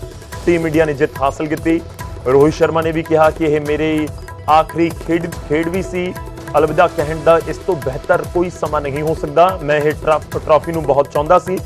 ਟੀਮ ਇੰਡੀਆ ਨੇ ਜਿੱਤ ਹਾਸਲ ਕੀਤੀ। ਰੋਹਿਤ ਸ਼ਰਮਾ ਨੇ ਵੀ ਕਿਹਾ ਕਿ ਇਹ ਮੇਰੇ ਆਖਰੀ ਖੇਡ ਖੇਡ ਵੀ ਸੀ। ਅਲਵਿਦਾ ਕਹਿਣ ਦਾ ਇਸ ਤੋਂ ਬਿਹਤਰ ਕੋਈ ਸਮਾਂ ਨਹੀਂ ਹੋ ਸਕਦਾ। ਮੈਂ ਇਹ ਟਰਾਫ- ਟਰਾਫੀ ਨੂੰ ਬਹੁਤ ਚਾਹੁੰਦਾ ਸੀ।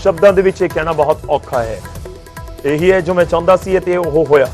ਸ਼ਬਦਾਂ ਦੇ ਵਿੱਚ ਇਹ ਕਹਿਣਾ ਬਹੁਤ ਔਖਾ ਹੈ। ਇਹੀ ਹੈ ਜੋ ਮੈਂ ਚਾਹੁੰਦਾ ਸੀ ਅਤੇ ਉਹ ਹੋਇਆ।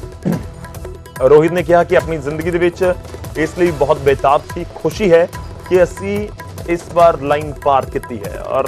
ਰੋਹਿਤ ਨੇ ਕਿਹਾ ਕਿ ਆਪਣੀ ਜ਼ਿੰਦਗੀ ਦੇ ਵਿੱਚ ਇਸ ਲਈ ਬਹੁਤ ਬੇਤਾਬ ਸੀ ਖੁਸ਼ੀ ਹੈ ਕਿ ਅਸੀਂ ਇਸ ਵਾਰ ਲਾਈਨ ਪਾਰ ਕੀਤੀ ਹੈ। ਔਰ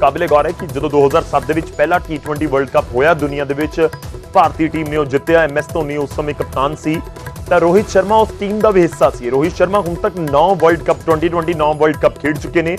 ਕਾਬਿਲੇ ਗੌਰ ਹੈ ਕਿ ਜਦੋਂ 2007 ਦੇ ਵਿੱਚ ਪਹਿਲਾ T20 ਵਰਲਡ ਕੱਪ ਹੋਇਆ ਦੁਨੀਆ ਦੇ ਵਿੱਚ ਭਾਰਤੀ ਟੀਮ ਨੇ ਉਹ ਜਿੱਤਿਆ ਐਮਐਸ ਧੋਨੀ ਉਸ ਸਮੇਂ ਕਪਤਾਨ ਸੀ। ਤਾਂ ਰੋਹਿਤ ਸ਼ਰਮਾ ਉਸ ਟੀਮ ਦਾ ਵੀ ਹਿੱਸਾ ਸੀ। ਰੋਹਿਤ ਸ਼ਰਮਾ ਹੁਣ ਤੱਕ 9 ਵਰਲਡ ਕੱਪ 2020 9 ਵਰਲਡ ਕੱਪ ਖੇਡ ਚੁੱਕੇ ਨੇ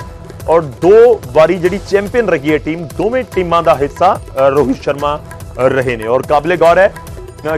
ਔਰ ਦੋ ਵਾਰੀ ਜਿਹੜੀ ਚੈਂਪੀਅਨ ਰਹੀ ਹੈ ਟੀਮ ਦੋਵੇਂ ਟੀਮਾਂ ਦਾ ਹਿੱਸਾ ਅ, ਰੋਹਿਤ ਸ਼ਰਮਾ ਅ, ਰਹੇ ਨੇ। ਔਰ ਕਾਬਲੇ ਗੌਰ ਹੈ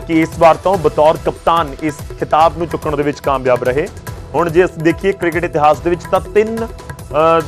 ਕਿ ਇਸ ਵਾਰ ਤੋਂ ਬਤੌਰ ਕਪਤਾਨ ਇਸ ਖਿਤਾਬ ਨੂੰ ਚੁੱਕਣ ਦੇ ਵਿੱਚ ਕਾਮਯਾਬ ਰਹੇ। ਹੁਣ ਜੇ ਅਸੀਂ ਦੇਖੀਏ ਕ੍ਰਿਕਟ ਇਤਿਹਾਸ ਦੇ ਵਿੱਚ ਤਾਂ ਤਿੰਨ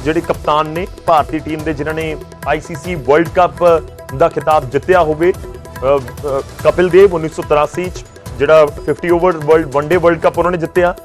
ਜਿਹੜੇ ਕਪਤਾਨ ਨੇ ਭਾਰਤੀ ਟੀਮ ਦੇ ਜਿਨ੍ਹਾਂ ਨੇ ਆਈਸੀਸੀ ਵਰਲਡ ਕੱਪ ਦਾ ਖਿਤਾਬ ਜਿੱਤਿਆ ਹੋਵੇ ਅ, ਅ, ਕਪਿਲ ਦੇਵ 1983 ਚ ਜਿਹੜਾ 50 over world one day world cup ਉਹਨਾਂ ਨੇ ਜਿੱਤਿਆ।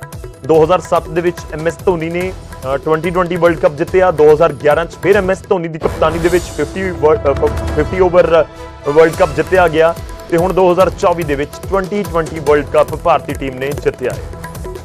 2007 ਦੇ ਵਿੱਚ ਐਮਐਸ ਧੋਨੀ ਨੇ ਅ, 2020 ਵਰਲਡ ਕੱਪ ਜਿੱਤਿਆ। 2011 ਚ ਫਿਰ ਐਮਐਸ ਧੋਨੀ ਦੀ ਕਪਤਾਨੀ ਦੇ ਵਿੱਚ 50 ਵਰਲਡ- 50 ਓਵਰ ਵਰਲਡ ਕੱਪ ਜਿੱਤਿਆ ਗਿਆ ਤੇ ਹੁਣ 2024 ਦੇ ਵਿੱਚ 2020 ਵਰਲਡ ਕੱਪ ਭਾਰਤੀ ਟੀਮ ਨੇ ਜਿੱਤਿਆ ਹੈ।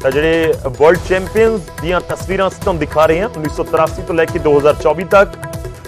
ਤਾਂ ਜਿਹੜੇ ਵਰਲਡ ਚੈਂਪੀਅਨਸ ਦੀਆਂ ਤਸਵੀਰਾਂ ਅਸੀਂ ਤੁਹਾਨੂੰ ਦਿਖਾ ਰਹੇ ਹਾਂ 1983 ਤੋਂ ਲੈ ਕੇ 2024 ਤੱਕ।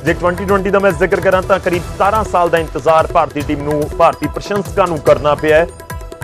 ਜੇ 2020 ਦਾ ਮੈਂ ਜ਼ਿਕਰ ਕਰਾਂ ਤਾਂ ਕਰੀਬ 17 ਸਾਲ ਦਾ ਇੰਤਜ਼ਾਰ ਭਾਰਤੀ ਟੀਮ ਨੂੰ, ਭਾਰਤੀ ਪ੍ਰਸ਼ੰਸਕਾਂ ਨੂੰ ਕਰਨਾ ਪਿਆ ਹੈ।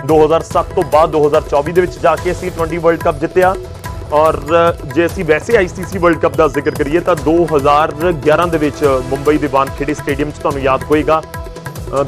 2007 ਤੋਂ ਬਾਅਦ 2024 ਦੇ ਵਿੱਚ ਜਾ ਕੇ ਅਸੀਂ 20 ਵਰਲਡ ਕੱਪ ਜਿੱਤਿਆ। ਔਰ, ਜੇ ਅਸੀਂ ਵੈਸੇ ਆਈਸੀਸੀ ਵਰਲਡ ਕੱਪ ਦਾ ਜ਼ਿਕਰ ਕਰੀਏ ਤਾਂ 2011 ਦੇ ਵਿੱਚ ਮੁੰਬਈ ਦੇ ਵਾਨਖੇੜੇ ਸਟੇਡੀਅਮ 'ਚ ਤੁਹਾਨੂੰ ਯਾਦ ਹੋਏਗਾ।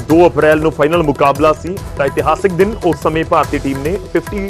2 ਅਪ੍ਰੈਲ ਨੂੰ ਫਾਈਨਲ ਮੁਕਾਬਲਾ ਸੀ। ਤਾਂ ਇਤਿਹਾਸਿਕ ਦਿਨ ਉਸ ਸਮੇਂ ਭਾਰਤੀ ਟੀਮ ਨੇ 50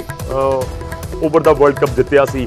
ਓਵਰ ਦਾ ਵਰਲਡ ਕੱਪ ਜਿੱਤਿਆ ਸੀ।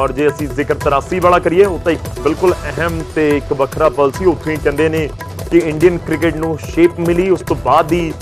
ਔਰ ਜੇ ਅਸੀਂ ਜ਼ਿਕਰ 83 ਵਾਲਾ ਕਰੀਏ, ਉਹ ਤਾਂ ਇੱਕ ਬਿਲਕੁਲ ਅਹਿਮ ਤੇ ਇੱਕ ਵੱਖਰਾ ਪਲ ਸੀ। ਉੱਥੇ ਹੀ ਕਹਿੰਦੇ ਨੇ ਕਿ ਇੰਡੀਅਨ ਕ੍ਰਿਕਟ ਨੂੰ ਸ਼ੇਪ ਮਿਲੀ। ਉਸ ਤੋਂ ਬਾਅਦ ਹੀ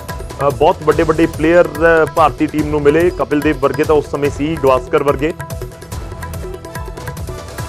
ਬਹੁਤ ਵੱਡੇ ਵੱਡੇ ਪਲੇਅਰ ਭਾਰਤੀ ਟੀਮ ਨੂੰ ਮਿਲੇ। ਕਪਿਲ ਦੇਵ ਵਰਗੇ ਤਾਂ ਉਸ ਸਮੇਂ ਸੀ, ਗਵਾਸਕਰ ਵਰਗੇ।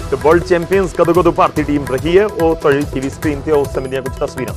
ਤੇ ਵਰਲਡ ਚੈਂਪੀਅਨਸ ਕਦੋਂ ਕਦੋਂ ਭਾਰਤੀ ਟੀਮ ਰਹੀ ਹੈ, ਉਹ ਤੁਹਾਡੀ ਟੀਵੀ ਸਕਰੀਨ ਤੇ ਉਸ ਸਮੇਂ ਦੀਆਂ ਕੁਝ ਤਸਵੀਰਾਂ।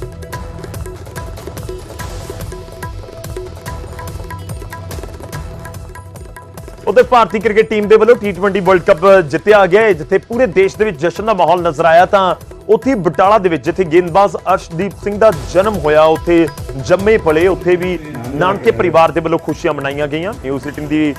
ਉਹਦੇ ਭਾਰਤੀ ਕ੍ਰਿਕਟ ਟੀਮ ਦੇ ਵੱਲੋਂ T20 ਵਰਲਡ ਕੱਪ ਜਿੱਤਿਆ ਗਿਆ ਜਿੱਥੇ ਪੂਰੇ ਦੇਸ਼ ਦੇ ਵਿੱਚ ਜਸ਼ਨ ਦਾ ਮਾਹੌਲ ਨਜ਼ਰ ਆਇਆ ਤਾਂ ਉੱਥੇ ਬਟਾਲਾ ਦੇ ਵਿੱਚ, ਜਿੱਥੇ ਗੇਂਦਬਾਜ਼ ਅਰਸ਼ਦੀਪ ਸਿੰਘ ਦਾ ਜਨਮ ਹੋਇਆ, ਉੱਥੇ ਜੰਮੇ ਪਲੇ ਉੱਥੇ ਵੀ ਨਾਨਕੇ ਪਰਿਵਾਰ ਦੇ ਵੱਲੋਂ ਖੁਸ਼ੀਆਂ ਮਨਾਈਆਂ ਗਈਆਂ। ਨਿਊਜ਼ 18 ਦੀ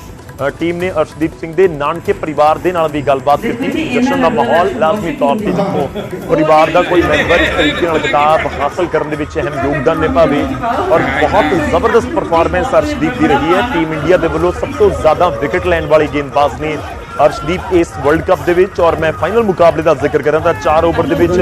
ਟੀਮ ਨੇ ਅਰਸ਼ਦੀਪ ਸਿੰਘ ਦੇ ਨਾਨਕੇ ਪਰਿਵਾਰ ਦੇ ਨਾਲ ਵੀ ਗੱਲਬਾਤ ਕੀਤੀ। ਜਸ਼ਨ ਦਾ ਮਾਹੌਲ ਲਾਜ਼ਮੀ ਤੌਰ ਤੇ ਜਿੱਥੋਂ ਪਰਿਵਾਰ ਦਾ ਕੋਈ ਮੈਂਬਰ ਇਸ ਤਰੀਕੇ ਨਾਲ ਖਿਤਾਬ ਹਾਸਲ ਕਰਨ ਦੇ ਵਿੱਚ ਅਹਿਮ ਯੋਗਦਾਨ ਨਿਭਾਵੇ ਔਰ ਬਹੁਤ ਜ਼ਬਰਦਸਤ ਪਰਫਾਰਮੈਂਸ ਅਰਸ਼ਦੀਪ ਦੀ ਰਹੀ ਹੈ। ਟੀਮ ਇੰਡੀਆ ਦੇ ਵੱਲੋਂ ਸਭ ਤੋਂ ਜ਼ਿਆਦਾ ਵਿਕਟ ਲੈਣ ਵਾਲੇ ਗੇਂਦਬਾਜ਼ ਨੇ ਅਰਸ਼ਦੀਪ ਇਸ ਵਰਲਡ ਕੱਪ ਦੇ ਵਿੱਚ। ਔਰ ਮੈਂ ਫਾਈਨਲ ਮੁਕਾਬਲੇ ਦਾ ਜ਼ਿਕਰ ਕਰਾਂ ਤਾਂ 4 ਓਵਰ ਦੇ ਵਿੱਚ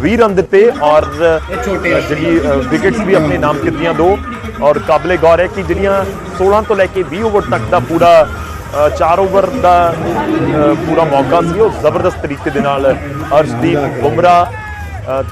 20 ਰਨ ਦਿੱਤੇ ਔਰ ਜਿਹੜੀ ਵਿਕਟਸ ਵੀ ਆਪਣੇ ਨਾਮ ਕੀਤੀਆਂ ਦੋ ਔਰ ਕਾਬਲੇ ਗੌਰ ਹੈ ਕਿ ਜਿਹੜੀਆਂ 16 ਤੋਂ ਲੈ ਕੇ 20 ਓਵਰ ਤੱਕ ਦਾ ਪੂਰਾ 4 ਓਵਰ ਦਾ ਪੂਰਾ ਮੌਕਾ ਸੀ ਉਹ ਜ਼ਬਰਦਸਤ ਤਰੀਕੇ ਦੇ ਨਾਲ ਅਰਸ਼ਦੀਪ ਬੁਮਰਾ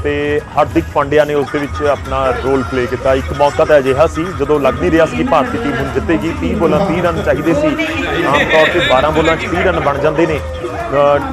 ਤੇ ਹਾਰਦਿਕ ਪਾਂਡਿਆ ਨੇ ਉਸ ਦੇ ਵਿੱਚ ਆਪਣਾ ਰੋਲ ਪਲੇ ਕੀਤਾ ਇੱਕ ਮੌਕਾ ਤਾਂ ਅਜਿਹਾ ਸੀ ਜਦੋਂ ਲੱਗ ਨਹੀਂ ਰਿਹਾ ਸੀ ਕਿ ਭਾਰਤੀ ਟੀਮ ਹੁਣ ਜਿੱਤੇਗੀ 30 ਬੋਲਾਂ 30 ਰਨ ਚਾਹੀਦੇ ਸੀ ਆਮ ਤੌਰ ਤੇ 12 ਬੋਲਾਂ 'ਚ 30 ਰਨ ਬਣ ਜਾਂਦੇ ਨੇ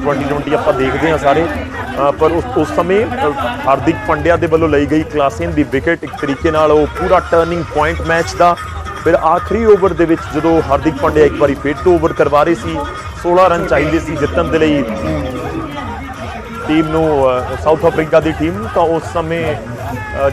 2020 ਆਪਾਂ ਦੇਖਦੇ ਹਾਂ ਸਾਰੇ। ਪਰ ਉਸ ਉਸ ਸਮੇਂ ਹਾਰਦਿਕ ਪੰਡਿਆ ਦੇ ਵੱਲੋਂ ਲਈ ਗਈ ਕਲਾਸੇਨ ਦੀ ਵਿਕਟ ਇੱਕ ਤਰੀਕੇ ਨਾਲ ਉਹ ਪੂਰਾ ਟਰਨਿੰਗ ਪੁਆਇੰਟ ਮੈਚ ਦਾ। ਫਿਰ ਆਖਰੀ ਓਵਰ ਦੇ ਵਿੱਚ ਜਦੋਂ ਹਾਰਦਿਕ ਪੰਡਿਆ ਇੱਕ ਵਾਰੀ ਫਿਰ ਤੋਂ ਓਵਰ ਕਰਵਾ ਰਹੇ ਸੀ 16 ਰਨ ਚਾਹੀਦੇ ਸੀ ਜਿੱਤਣ ਦੇ ਲਈ ਟੀਮ ਨੂੰ ਸਾਊਥ ਅਫਰੀਕਾ ਦੀ ਟੀਮ ਨੂੰ ਤਾਂ ਉਸ ਸਮੇਂ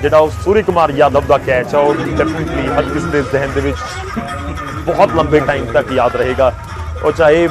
ਜਿਹੜਾ ਉਹ ਸੂਰੀ ਕੁਮਾਰ ਯਾਦਵ ਦਾ ਕੈਚ ਆ, ਉਹ ਡੈਫੀਨਿਟਲੀ ਹਰ ਕਿਸੇ ਦੇ ਜ਼ਿਹਨ ਦੇ ਵਿੱਚ ਬਹੁਤ ਲੰਬੇ ਟਾਈਮ ਤੱਕ ਯਾਦ ਰਹੇਗਾ। ਉਹ ਚਾਹੇ ਅ,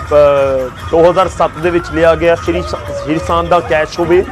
2007 ਦੇ ਵਿੱਚ ਲਿਆ ਗਿਆ ਸ਼੍ਰੀ ਸ਼੍ਰੀ ਸਾਨ ਦਾ ਕੈਚ ਹੋਵੇ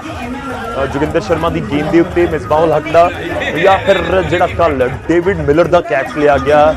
ਜੋਗਿੰਦਰ ਸ਼ਰਮਾ ਦੀ ਗੇਂਦ ਦੇ ਉੱਤੇ ਮਿਸਬਾਹੁਲ ਹਕ ਦਾ ਜਾਂ ਫਿਰ ਜਿਹੜਾ ਕੱਲ ਡੇਵਿਡ ਮਿਲਰ ਦਾ ਕੈਚ ਲਿਆ ਗਿਆ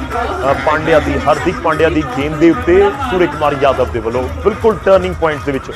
ਪਾਂਡਿਆ ਦੀ ਹਾਰਦਿਕ ਪਾਂਡਿਆ ਦੀ ਗੇਂਦ ਦੇ ਉੱਤੇ ਸੂਰਜ ਕੁਮਾਰ ਯਾਦਵ ਦੇ ਵੱਲੋਂ ਬਿਲਕੁਲ ਟਰਨਿੰਗ ਪੁਆਇੰਟ ਦੇ ਵਿੱਚ।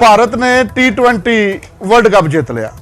ਭਾਰਤ ਨੇ T20 ਵਰਲਡ ਕੱਪ ਜਿੱਤ ਲਿਆ।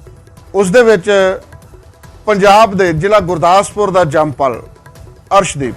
ਉਸ ਦੇ ਵਿੱਚ ਪੰਜਾਬ ਦੇ ਜ਼ਿਲ੍ਹਾ ਗੁਰਦਾਸਪੁਰ ਦਾ ਜੰਪਲ ਅਰਸ਼ਦੀਪ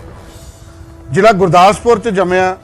ਜ਼ਿਲ੍ਹਾ ਗੁਰਦਾਸਪੁਰ ਚ ਜੰਮਿਆ,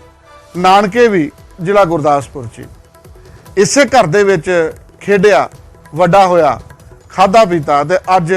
ਨਾਨਕੇ ਵੀ ਜ਼ਿਲ੍ਹਾ ਗੁਰਦਾਸਪੁਰ ਚ ਹੀ। ਇਸੇ ਘਰ ਦੇ ਵਿੱਚ ਖੇਡਿਆ, ਵੱਡਾ ਹੋਇਆ ਖਾਦਾ ਪੀਤਾ ਤੇ ਅੱਜ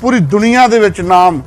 ਪੂਰੀ ਦੁਨੀਆ ਦੇ ਵਿੱਚ ਨਾਮ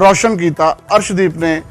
ਰੌਸ਼ਨ ਕੀਤਾ। ਅਰਸ਼ਦੀਪ ਨੇ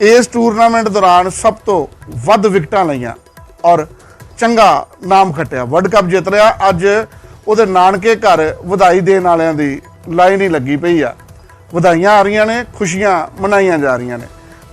ਇਸ ਟੂਰਨਾਮੈਂਟ ਦੌਰਾਨ ਸਭ ਤੋਂ ਵੱਧ ਵਿਕਟਾਂ ਲਈਆਂ ਔਰ ਚੰਗਾ ਨਾਮ ਖੱਟਿਆ। ਵਰਲਡ ਕੱਪ ਜਿੱਤ ਰਿਹਾ ਅੱਜ ਉਹਦੇ ਨਾਨਕੇ ਘਰ ਵਧਾਈ ਦੇਣ ਵਾਲਿਆਂ ਦੀ ਲਾਈਨ ਹੀ ਲੱਗੀ ਪਈ ਆ। ਵਧਾਈਆਂ ਆ ਰਹੀਆਂ ਨੇ, ਖੁਸ਼ੀਆਂ ਮਨਾਈਆਂ ਜਾ ਰਹੀਆਂ ਨੇ।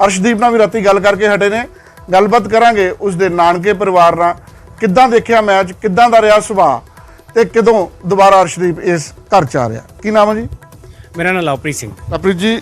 ਅਰਸ਼ਦੀਪ ਨਾਲ ਵੀ ਰਾਤੀ ਗੱਲ ਕਰਕੇ ਹਟੇ ਨੇ। ਗੱਲਬਾਤ ਕਰਾਂਗੇ ਉਸ ਦੇ ਨਾਨਕੇ ਪਰਿਵਾਰ ਨਾਲ। ਕਿੱਦਾਂ ਦੇਖਿਆ ਮੈਚ? ਕਿੱਦਾਂ ਦਾ ਰਿਹਾ ਸੁਭਾਅ? ਤੇ ਕਦੋਂ ਦੁਬਾਰਾ ਅਰਸ਼ਦੀਪ ਇਸ ਘਰ ਚ ਆ ਰਿਹਾ? ਕੀ ਨਾਮ ਹੈ ਜੀ? ਮੇਰਾ ਨਾਮ ਲਵਪ੍ਰੀਤ ਸਿੰਘ। ਅਪ੍ਰੀਤ ਜੀ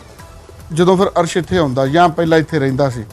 ਜਦੋਂ ਫਿਰ ਅਰਸ਼ ਇੱਥੇ ਆਉਂਦਾ ਜਾਂ ਪਹਿਲਾਂ ਇੱਥੇ ਰਹਿੰਦਾ ਸੀ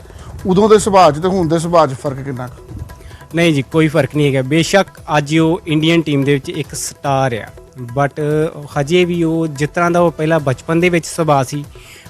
ਉਦੋਂ ਦੇ ਸੁਭਾਅ 'ਚ ਤੇ ਹੁਣ ਦੇ ਸੁਭਾਅ 'ਚ ਫ਼ਰਕ ਕਿੰਨਾ? ਨਹੀਂ ਜੀ ਕੋਈ ਫ਼ਰਕ ਨਹੀਂ ਹੈਗਾ। ਬੇਸ਼ੱਕ ਅੱਜ ਉਹ ਇੰਡੀਅਨ ਟੀਮ ਦੇ ਵਿੱਚ ਇੱਕ ਸਟਾਰ ਆ। ਬਟ ਹਜੇ ਵੀ ਉਹ ਜਿਸ ਤਰ੍ਹਾਂ ਦਾ ਉਹ ਪਹਿਲਾਂ ਬਚਪਨ ਦੇ ਵਿੱਚ ਸੁਭਾਅ ਸੀ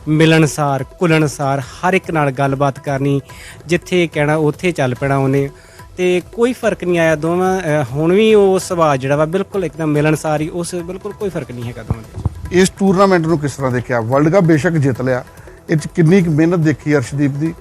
ਮਿਲਣਸਾਰ ਘੁਲਣਸਾਰ ਹਰ ਇੱਕ ਨਾਲ ਗੱਲਬਾਤ ਕਰਨੀ ਜਿੱਥੇ ਕਹਿਣਾ ਉੱਥੇ ਚੱਲ ਪੈਣਾ ਉਹਨੇ। ਤੇ ਕੋਈ ਫ਼ਰਕ ਨਹੀਂ ਆਇਆ ਦੋਵਾਂ ਹੁਣ ਵੀ ਉਹ ਸੁਭਾਅ ਜਿਹੜਾ ਵਾ ਬਿਲਕੁਲ ਇੱਕਦਮ ਮਿਲਣਸਾਰ ਹੀ ਉਸ ਬਿਲਕੁਲ ਕੋਈ ਫ਼ਰਕ ਨਹੀਂ ਹੈਗਾ ਦੋਵਾਂ ਦੇ। ਇਸ ਟੂਰਨਾਮੈਂਟ ਨੂੰ ਕਿਸ ਤਰ੍ਹਾਂ ਦੇਖਿਆ? ਵਰਲਡ ਕੱਪ ਬੇਸ਼ੱਕ ਜਿੱਤ ਲਿਆ। ਇਹ 'ਚ ਕਿੰਨੀ ਕੁ ਮਿਹਨਤ ਦੇਖੀ ਅਰਸ਼ਦੀਪ ਦੀ?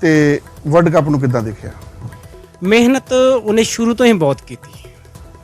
ਤੇ ਵਰਲਡ ਕੱਪ ਨੂੰ ਕਿੱਦਾਂ ਦੇਖਿਆ? ਮਿਹਨਤ ਉਹਨੇ ਸ਼ੁਰੂ ਤੋਂ ਹੀ ਬਹੁਤ ਕੀਤੀ।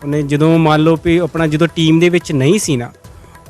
ਉਹਨੇ ਜਦੋਂ ਮੰਨ ਲਓ ਵੀ ਆਪਣਾ ਜਦੋਂ ਟੀਮ ਦੇ ਵਿੱਚ ਨਹੀਂ ਸੀ ਨਾ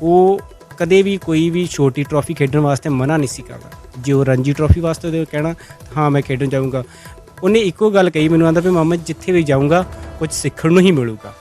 ਉਹ ਕਦੇ ਵੀ ਕੋਈ ਵੀ ਛੋਟੀ ਟਰੋਫੀ ਖੇਡਣ ਵਾਸਤੇ ਮਨਾ ਨਹੀਂ ਸੀ ਕਰਦਾ। ਜੇ ਉਹ ਰਣਜੀ ਟਰੋਫੀ ਵਾਸਤੇ ਉਹਦੇ ਕਹਿਣਾ, ਹਾਂ, ਮੈਂ ਖੇਡਣ ਜਾਊਂਗਾ। ਉਹਨੇ ਇੱਕੋ ਗੱਲ ਕਹੀ, ਮੈਨੂੰ ਆਂਦਾ ਵੀ ਮਾਮਾ ਜਿੱਥੇ ਵੀ ਜਾਊਂਗਾ, ਕੁਝ ਸਿੱਖਣ ਨੂੰ ਹੀ ਮਿਲੂਗਾ।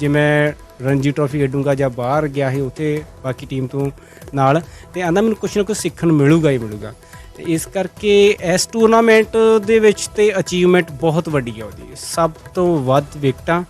ਜੇ ਮੈਂ ਰਣਜੀ ਟਰੋਫੀ ਖੇਡੂੰਗਾ ਜਾਂ ਬਾਹਰ ਗਿਆ ਸੀ ਉੱਥੇ ਬਾਕੀ ਟੀਮ ਤੋਂ ਨਾਲ, ਤੇ ਆਂਦਾ ਮੈਨੂੰ ਕੁਝ ਨਾ ਕੁਝ ਸਿੱਖਣ ਨੂੰ ਮਿਲੂਗਾ ਹੀ ਮਿਲੂਗਾ। ਤੇ ਇਸ ਕਰਕੇ ਇਸ ਟੂਰਨਾਮੈਂਟ ਦੇ ਵਿੱਚ ਤੇ ਅਚੀਵਮੈਂਟ ਬਹੁਤ ਵੱਡੀ ਆ ਉਹਦੀ। ਸਭ ਤੋਂ ਵੱਧ ਵਿਕਟਾਂ,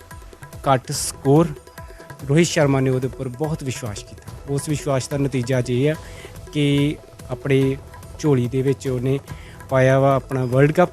ਘੱਟ ਸਕੋਰ ਰੋਹਿਤ ਸ਼ਰਮਾ ਨੇ ਉਹਦੇ ਉੱਪਰ ਬਹੁਤ ਵਿਸ਼ਵਾਸ ਕੀਤਾ। ਉਸ ਵਿਸ਼ਵਾਸ ਦਾ ਨਤੀਜਾ ਅੱਜ ਇਹ ਆ ਕਿ ਆਪਣੇ ਝੋਲੀ ਦੇ ਵਿੱਚ ਉਹਨੇ ਪਾਇਆ ਵਾ ਆਪਣਾ ਵਰਲਡ ਕੱਪ।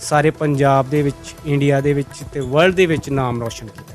ਸਾਰੇ ਪੰਜਾਬ ਦੇ ਵਿੱਚ ਇੰਡੀਆ ਦੇ ਵਿੱਚ ਤੇ ਵਰਲਡ ਦੇ ਵਿੱਚ ਨਾਮ ਰੋਸ਼ਨ ਕੀਤਾ।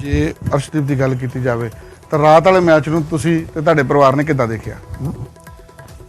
ਜੇ ਅਰਸ਼ਦੀਪ ਦੀ ਗੱਲ ਕੀਤੀ ਜਾਵੇ ਤਾਂ ਰਾਤ ਵਾਲੇ ਮੈਚ ਨੂੰ ਤੁਸੀਂ ਤੇ ਤੁਹਾਡੇ ਪਰਿਵਾਰ ਨੇ ਕਿੱਦਾਂ ਦੇਖਿਆ?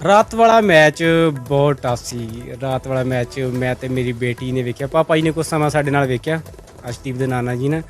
ਰਾਤ ਵਾਲਾ ਮੈਚ ਬਹੁਤ ਟਫ ਸੀ। ਰਾਤ ਵਾਲਾ ਮੈਚ ਮੈਂ ਤੇ ਮੇਰੀ ਬੇਟੀ ਨੇ ਵੇਖਿਆ। ਪਾਪਾ ਜੀ ਨੇ ਕੁਝ ਸਮਾਂ ਸਾਡੇ ਨਾਲ ਵੇਖਿਆ ਅਸ਼ਦੀਪ ਦੇ ਨਾਨਾ ਜੀ ਨੇ।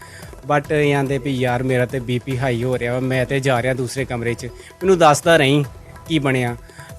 ਬਟ ਇਹ ਆਂਦੇ ਵੀ ਯਾਰ ਮੇਰਾ ਤੇ ਬੀਪੀ ਹਾਈ ਹੋ ਰਿਹਾ ਵਾ, ਮੈਂ ਤੇ ਜਾ ਰਿਹਾ ਦੂਸਰੇ ਕਮਰੇ 'ਚ। ਮੈਨੂੰ ਦੱਸਦਾ ਰਹੀਂ ਕੀ ਬਣਿਆ।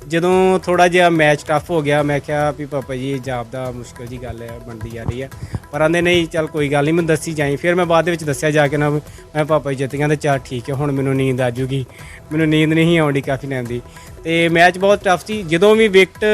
ਜਦੋਂ ਥੋੜਾ ਜਿਹਾ ਮੈਚ ਟਫ ਹੋ ਗਿਆ, ਮੈਂ ਕਿਹਾ ਵੀ ਪਾਪਾ ਜੀ ਇਹ ਜਾਪਦਾ ਮੁਸ਼ਕਲ ਜੀ ਗੱਲ ਹੈ, ਬਣਦੀ ਜਾ ਰਹੀ ਹੈ। ਪਰ ਆਂਦੇ ਨਹੀਂ, ਚੱਲ ਕੋਈ ਗੱਲ ਨਹੀਂ ਮੈਨੂੰ ਦੱਸੀ ਜਾਈ। ਫਿਰ ਮੈਂ ਬਾਅਦ ਦੇ ਵਿੱਚ ਦੱਸਿਆ ਜਾ ਕੇ ਨਾ, ਮੈਂ ਪਾਪਾ ਜੀ ਜਿੱਤ ਗਿਆ ਤੇ ਚਾ ਠੀਕ ਹੈ, ਹੁਣ ਮੈਨੂੰ ਨੀਂਦ ਆ ਜੂਗੀ। ਮੈਨੂੰ ਨੀਂਦ ਨਹੀਂ ਆਉਂਦੀ ਕਾਫੀ ਟਾਈਮ ਦੀ। ਤੇ ਮੈਚ ਬਹੁਤ ਟਫ ਸੀ। ਜਦੋਂ ਵੀ ਵਿਕਟ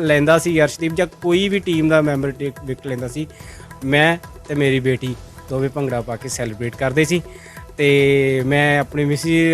ਲੈਂਦਾ ਸੀ ਅਰਸ਼ਦੀਪ ਜਾਂ ਕੋਈ ਵੀ ਟੀਮ ਦਾ ਮੈਂਬਰ ਵਿਕਟ ਲੈਂਦਾ ਸੀ, ਮੈਂ ਤੇ ਮੇਰੀ ਬੇਟੀ ਦੋਵੇਂ ਭੰਗੜਾ ਪਾ ਕੇ ਸੈਲੀਬ੍ਰੇਟ ਕਰਦੇ ਸੀ। ਤੇ ਮੈਂ ਆਪਣੀ ਮਿਸੀ,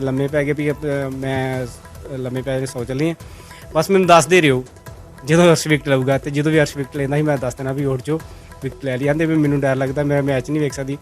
ਲੰਮੇ- ਪੈ ਗਏ ਵੀ ਮੈਂ ਲੰਮੇ ਪੈ ਕੇ ਸੌ ਚੱਲੀ ਹਾਂ ਬਸ ਮੈਨੂੰ ਦੱਸਦੇ ਰਹੋ, ਜਦੋਂ ਅਰਸ਼ ਵਿਕਟ ਲਊਗਾ ਤੇ ਜਦੋਂ ਵੀ ਅਰਸ਼ ਵਿਕਟ ਲੈਂਦਾ ਸੀ ਮੈਂ ਦੱਸ ਦੇਣਾ ਵੀ ਉੱਠ ਜਾਓ, ਵਿਕਟ ਲੈ ਲਈ। ਜਾਂਦੇ ਵੀ ਮੈਨੂੰ ਡਰ ਲੱਗਦਾ, ਮੈਂ ਮੈਚ ਨਹੀਂ ਵੇਖ ਸਕਦੀ।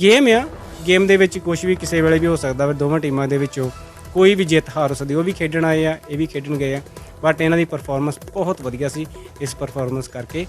ਗੇਮ ਆ, ਗੇਮ ਦੇ ਵਿੱਚ ਕੁਝ ਵੀ ਕਿਸੇ ਵੇਲੇ ਵੀ ਹੋ ਸਕਦਾ ਵਾ, ਦੋਵਾਂ ਟੀਮਾਂ ਦੇ ਵਿੱਚੋਂ ਕੋਈ ਵੀ ਜਿੱਤ ਹਾਰ ਹੋ ਸਕਦੀ, ਉਹ ਵੀ ਖੇਡਣ ਆਏ ਆ, ਇਹ ਵੀ ਖੇਡਣ ਗਏ ਆ। ਬਟ ਇਹਨਾਂ ਦੀ ਪਰਫਾਰਮੈਂਸ ਬਹੁਤ ਵਧੀਆ ਸੀ, ਇਸ ਪਰਫਾਰਮੈਂਸ ਕਰਕੇ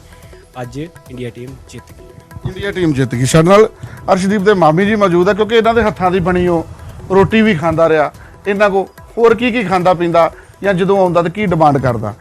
ਅੱਜ ਇੰਡੀਆ ਟੀਮ ਜਿੱਤ ਗਈ। ਇੰਡੀਆ ਟੀਮ ਜਿੱਤ ਗਈ। ਸਾਡੇ ਨਾਲ ਅਰਸ਼ਦੀਪ ਦੇ ਮਾਮੀ ਜੀ ਮੌਜੂਦ ਆ, ਕਿਉਂਕਿ ਇਹਨਾਂ ਦੇ ਹੱਥਾਂ ਦੀ ਬਣੀ ਉਹ ਰੋਟੀ ਵੀ ਖਾਂਦਾ ਰਿਹਾ। ਇਹਨਾਂ ਕੋ ਹੋਰ ਕੀ ਕੀ ਖਾਂਦਾ ਪੀਂਦਾ ਜਾਂ ਜਦੋਂ ਆਉਂਦਾ ਤਾਂ ਕੀ ਡਿਮਾਂਡ ਕਰਦਾ।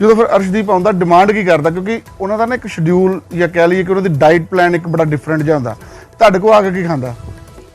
ਜਦੋਂ ਫਿਰ ਅਰਸ਼ਦੀਪ ਆਉਂਦਾ ਡਿਮਾਂਡ ਕੀ ਕਰਦਾ? ਕਿਉਂਕਿ ਉਹਨਾਂ ਦਾ ਨਾ ਇੱਕ ਸ਼ਡਿਊਲ ਜਾਂ ਕਹਿ ਲਈਏ ਕਿ ਉਹਨਾਂ ਦੀ ਡਾਈਟ ਪਲਾਨ ਇੱਕ ਬੜਾ ਡਿਫਰੈਂਟ ਜਿਹਾ ਹੁੰਦਾ। ਤੁਹਾਡੇ ਕੋ ਆ ਕੇ ਕੀ ਖਾਂਦਾ?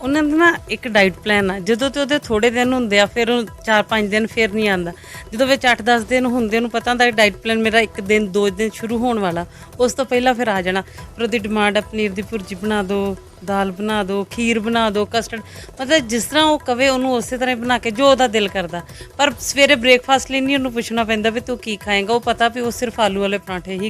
ਉਹਨਾਂ ਦਾ ਨਾ ਇੱਕ ਡਾਈਟ ਪਲਾਨ ਆ। ਜਦੋਂ ਤੇ ਉਹਦੇ ਥੋੜੇ ਦਿਨ ਹੁੰਦੇ ਆ, ਫਿਰ ਉਹ 4-5 ਦਿਨ ਫਿਰ ਨਹੀਂ ਆਂਦਾ ਜਦੋਂ ਵਿੱਚ 8-10 ਦਿਨ ਹੁੰਦੇ, ਉਹਨੂੰ ਪਤਾ ਹੁੰਦਾ ਕਿ ਡਾਈਟ ਪਲਾਨ ਮੇਰਾ ਇੱਕ ਦਿਨ, ਦੋ ਦਿਨ ਸ਼ੁਰੂ ਹੋਣ ਵਾਲਾ। ਉਸ ਤੋਂ ਪਹਿਲਾਂ ਫਿਰ ਆ ਜਾਣਾ। ਫਿਰ ਉਹਦੀ ਡਿਮਾਂਡ ਆ ਪਨੀਰ ਦੀ ਭੁਰਜੀ ਬਣਾ ਦਿਓ ਦਾਲ ਬਣਾ ਦਿਓ ਖੀਰ ਬਣਾ ਦਿਓ ਕਸਟਰਡ ਮਤਲਬ ਜਿਸ ਤਰ੍ਹਾਂ ਉਹ ਕਵੇ, ਉਹਨੂੰ ਉਸੇ ਤਰ੍ਹਾਂ ਹੀ ਬਣਾ ਕੇ ਜੋ ਉਹਦਾ ਦਿਲ ਕਰਦਾ। ਪਰ ਸਵੇਰੇ ਬ੍ਰੇਕਫਾਸਟ ਲਈ ਨਹੀਂ ਉਹਨੂੰ ਪੁੱਛਣਾ ਪੈਂਦਾ ਵੀ ਤੂੰ ਕੀ ਖਾਏਗਾ। ਉਹ ਪਤਾ ਵੀ ਉਹ ਸਿਰਫ ਆਲੂ ਵਾਲੇ ਪਰਾਂਠੇ ਹੀ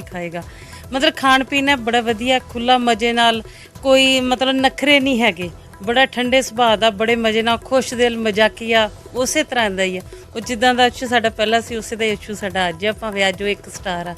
ਖਾਏਗਾ। ਮਤਲਬ ਖਾਣ ਪੀਣ ਹੈ, ਬੜਾ ਵਧੀਆ ਖੁੱਲਾ ਮਜ਼ੇ ਨਾਲ, ਕੋਈ ਮਤਲਬ ਨਖਰੇ ਨਹੀਂ ਹੈਗੇ। ਬੜਾ ਠੰਡੇ ਸੁਭਾਅ ਦਾ, ਬੜੇ ਮਜ਼ੇ ਨਾਲ, ਖੁਸ਼ ਦਿਲ, ਮਜ਼ਾਕੀਆ, ਉਸੇ ਤਰ੍ਹਾਂ ਦਾ ਹੀ ਆ। ਉਹ ਜਿੱਦਾਂ ਦਾ ਅਛੂ ਸਾਡਾ ਪਹਿਲਾਂ ਸੀ, ਉਸੇ ਦਾ ਅਛੂ ਸਾਡਾ ਅੱਜ ਆ। ਭਾਵੇਂ ਅੱਜ ਉਹ ਇੱਕ ਸਟਾਰ ਆ।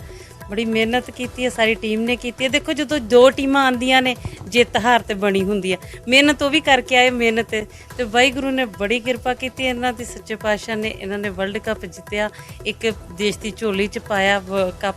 ਬੜੀ ਮਿਹਨਤ ਕੀਤੀ ਹੈ, ਸਾਰੀ ਟੀਮ ਨੇ ਕੀਤੀ ਹੈ। ਦੇਖੋ ਜਦੋਂ ਦੋ ਟੀਮਾਂ ਆਂਦੀਆਂ ਨੇ, ਜਿੱਤ ਹਾਰ ਤੇ ਬਣੀ ਹੁੰਦੀ ਹੈ। ਮਿਹਨਤ ਉਹ ਵੀ ਕਰਕੇ ਆਏ, ਮਿਹਨਤ ਤੇ। ਵਾਹਿਗੁਰੂ ਨੇ ਬੜੀ ਕਿਰਪਾ ਕੀਤੀ, ਇਹਨਾਂ ਦੀ ਸੱਚੇ ਪਾਤਸ਼ਾਹ ਨੇ, ਇਹਨਾਂ ਨੇ ਵਰਲਡ ਕੱਪ ਜਿੱਤਿਆ, ਇੱਕ ਦੇਸ਼ ਦੀ ਝੋਲੀ ਚ ਪਾਇਆ ਕੱਪ।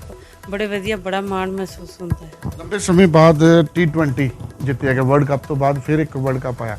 ਬੜੇ ਵਧੀਆ, ਬੜਾ ਮਾਣ ਮਹਿਸੂਸ ਹੁੰਦਾ ਹੈ। ਲੰਬੇ ਸਮੇਂ ਬਾਅਦ T20 ਜਿੱਤਿਆ ਗਿਆ, ਵਰਲਡ ਕੱਪ ਤੋਂ ਬਾਅਦ ਫਿਰ ਇੱਕ ਵਰਲਡ ਕੱਪ ਆਇਆ।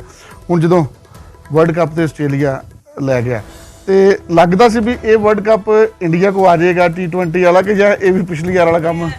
ਹੁਣ ਜਦੋਂ ਵਰਲਡ ਕੱਪ ਤੇ ਆਸਟ੍ਰੇਲੀਆ ਲੈ ਗਿਆ ਤੇ ਲੱਗਦਾ ਸੀ ਵੀ ਇਹ ਵਰਲਡ ਕੱਪ ਇੰਡੀਆ ਕੋ ਆ ਜਾਏਗਾ T20 ਵਾਲਾ ਕਿ ਜਾਂ ਇਹ ਵੀ ਪਿਛਲੀ ਵਾਰ ਵਾਲਾ ਕੰਮ ਆ?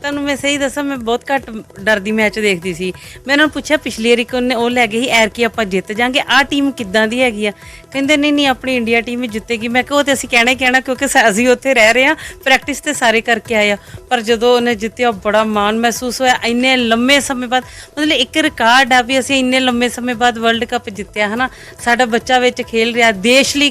ਤੁਹਾਨੂੰ ਮੈਂ ਸਹੀ ਦੱਸਾਂ, ਮੈਂ ਬਹੁਤ ਘੱਟ ਡਰਦੀ ਮੈਚ ਦੇਖਦੀ ਸੀ। ਮੈਂ ਉਹਨਾਂ ਨੂੰ ਪੁੱਛਿਆ, ਪਿਛਲੀ ਵਾਰੀ ਕੋਨੇ ਉਹ ਲੈ ਗਏ ਸੀ, ਐਰ ਕੀ ਆਪਾਂ ਜਿੱਤ ਜਾਾਂਗੇ? ਆਹ ਟੀਮ ਕਿੱਦਾਂ ਦੀ ਹੈਗੀ ਆ? ਕਹਿੰਦੇ, ਨਹੀਂ ਨਹੀਂ, ਆਪਣੀ ਇੰਡੀਆ ਟੀਮ ਹੀ ਜਿੱਤੇਗੀ। ਮੈਂ ਕਿਹਾ, ਉਹ ਤੇ ਅਸੀਂ ਕਹਿਣਾ ਹੀ ਕਹਿਣਾ, ਕਿਉਂਕਿ ਸ- ਅਸੀਂ ਉੱਥੇ ਰਹਿ ਰਹੇ ਆ ਪ੍ਰੈਕਟਿਸ ਤੇ ਸਾਰੇ ਕਰਕੇ ਆਏ ਆ। ਪਰ ਜਦੋਂ ਉਹਨੇ ਜਿੱਤਿਆ ਬੜਾ ਮਾਣ ਮਹਿਸੂਸ ਹੋਇਆ। ਇੰਨੇ ਲੰਮੇ ਸਮੇਂ ਬਾਅਦ, ਮਤਲਬ ਇੱਕ ਰਿਕਾਰਡ ਆ ਵੀ ਅਸੀਂ ਇੰਨੇ ਲੰਮੇ ਸਮੇਂ ਬਾਅਦ ਵਰਲਡ ਕੱਪ ਜਿੱਤਿਆ, ਹਨਾ? ਸਾਡਾ ਬੱਚਾ ਵਿੱਚ ਖੇਲ ਰਿਹਾ, ਦੇਸ਼ ਲਈ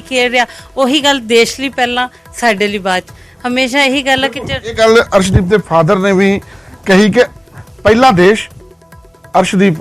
ਖੇਲ ਰਿਹਾ, ਉਹੀ ਗੱਲ ਦੇਸ਼ ਲਈ ਪਹਿਲਾਂ, ਸਾਡੇ ਲਈ ਬਾਅਦ 'ਚ। ਹਮੇਸ਼ਾ ਇਹੀ ਗੱਲ ਕਿ ਜੇ- ਇਹ ਗੱਲ ਅਰਸ਼ਦੀਪ ਦੇ ਫਾਦਰ ਨੇ ਵੀ ਕਹੀ ਕਿ ਪਹਿਲਾ ਦੇਸ਼ ਅਰਸ਼ਦੀਪ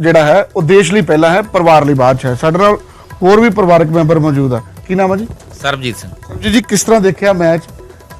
ਜਿਹੜਾ ਹੈ ਉਹ ਦੇਸ਼ ਲਈ ਪਹਿਲਾ ਹੈ ਪਰਿਵਾਰ ਲਈ ਬਾਅਦ 'ਚ ਹੈ। ਸਾਡੇ ਨਾਲ ਹੋਰ ਵੀ ਪਰਿਵਾਰਕ ਮੈਂਬਰ ਮੌਜੂਦ ਆ। ਕੀ ਨਾਮ ਹੈ ਜੀ? ਸਰਬਜੀਤ ਸਿੰਘ। ਜੀ ਜੀ ਕਿਸ ਤਰ੍ਹਾਂ ਦੇਖਿਆ ਮੈਚ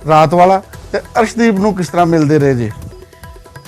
ਰਾਤ ਵਾਲਾ ਤੇ ਅਰਸ਼ਦੀਪ ਨੂੰ ਕਿਸ ਤਰ੍ਹਾਂ ਮਿਲਦੇ ਰਹੇ ਜੀ?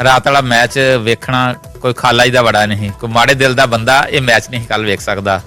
ਰਾਤ ਵਾਲਾ ਮੈਚ ਵੇਖਣਾ ਕੋਈ ਖਾਲਾ ਹੀ ਦਾ ਬੜਾ ਨਹੀਂ ਕੋਈ ਮਾੜੇ ਦਿਲ ਦਾ ਬੰਦਾ ਇਹ ਮੈਚ ਨਹੀਂ ਕੱਲ ਵੇਖ ਸਕਦਾ।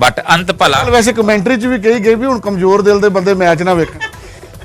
ਬਟ ਅੰਤ ਭਲਾ ਵੈਸੇ ਕਮੈਂਟਰੀ 'ਚ ਵੀ ਕਹੀ ਗਈ ਵੀ ਹੁਣ ਕਮਜ਼ੋਰ ਦਿਲ ਦੇ ਬੰਦੇ ਮੈਚ ਨਾ ਵੇਖਣ।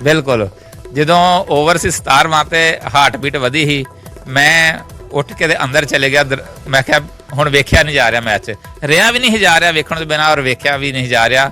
ਬਿਲਕੁਲ। ਜਦੋਂ ਓਵਰ ਸੀ 17ਵਾਂ ਤੇ ਹਾਰਟ ਬੀਟ ਵਧੀ ਸੀ, ਮੈਂ ਉੱਠ ਕੇ ਦੇ ਅੰਦਰ ਚਲੇ ਗਿਆ ਦਰ- ਮੈਂ ਕਿਹਾ, ਹੁਣ ਵੇਖਿਆ ਨਹੀਂ ਜਾ ਰਿਹਾ ਮੈਚ ਰਿਹਾ ਵੀ ਨਹੀਂ ਜਾ ਰਿਹਾ ਵੇਖਣ ਤੋਂ ਬਿਨਾ ਔਰ ਵੇਖਿਆ ਵੀ ਨਹੀਂ ਜਾ ਰਿਹਾ।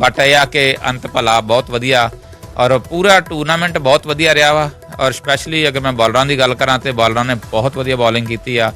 ਬਟ ਇਹ ਆ ਕਿ ਅੰਤ ਭਲਾ ਬਹੁਤ ਵਧੀਆ ਔਰ ਪੂਰਾ ਟੂਰਨਾਮੈਂਟ ਬਹੁਤ ਵਧੀਆ ਰਿਹਾ ਵਾ। ਔਰ ਸਪੈਸ਼ਲੀ ਅਗਰ ਮੈਂ ਬੋਲਰਾਂ ਦੀ ਗੱਲ ਕਰਾਂ ਤੇ ਬੋਲਰਾਂ ਨੇ ਬਹੁਤ ਵਧੀਆ ਬੋਲਿੰਗ ਕੀਤੀ ਆ।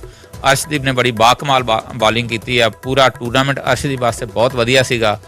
ਅਰਸ਼ਦੀਪ ਨੇ ਬੜੀ ਬਾਕਮਾਲ ਬੋਲਿੰਗ ਕੀਤੀ ਆ। ਪੂਰਾ ਟੂਰਨਾਮੈਂਟ ਅਰਸ਼ਦੀਪ ਵਾਸਤੇ ਬਹੁਤ ਵਧੀਆ ਸੀਗਾ।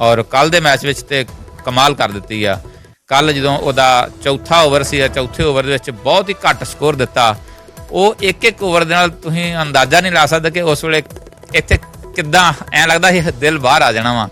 ਔਰ ਕੱਲ ਦੇ ਮੈਚ ਵਿੱਚ ਤੇ ਕਮਾਲ ਕਰ ਦਿੱਤੀ ਆ। ਕੱਲ ਜਦੋਂ ਉਹਦਾ ਚੌਥਾ ਓਵਰ ਸੀ ਜਾਂ ਚੌਥੇ ਓਵਰ ਦੇ ਵਿੱਚ ਬਹੁਤ ਹੀ ਘੱਟ ਸਕੋਰ ਦਿੱਤਾ, ਉਹ ਇੱਕ ਇੱਕ ਓਵਰ ਦੇ ਨਾਲ ਤੁਸੀਂ ਅੰਦਾਜ਼ਾ ਨਹੀਂ ਲਾ ਸਕਦੇ ਕਿ ਉਸ ਵੇਲੇ ਇੱਥੇ ਕਿੱਦਾਂ, ਐ ਲੱਗਦਾ ਸੀ ਦਿਲ ਬਾਹਰ ਆ ਜਾਣਾ ਵਾ।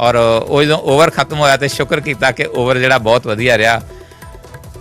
ਔਰ ਉਹ ਜਦੋਂ ਓਵਰ ਖਤਮ ਹੋਇਆ ਤੇ ਸ਼ੁਕਰ ਕੀਤਾ ਕਿ ਓਵਰ ਜਿਹੜਾ ਬਹੁਤ ਵਧੀਆ ਰਿਹਾ।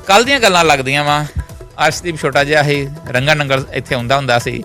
ਕੱਲ ਦੀਆਂ ਗੱਲਾਂ ਲੱਗਦੀਆਂ ਵਾ। ਅਰਸ਼ਦੀਪ ਛੋਟਾ ਜਿਹਾ ਹੀ ਰੰਗਾ ਨੰਗਲ ਇੱਥੇ ਹੁੰਦਾ ਹੁੰਦਾ ਸੀ।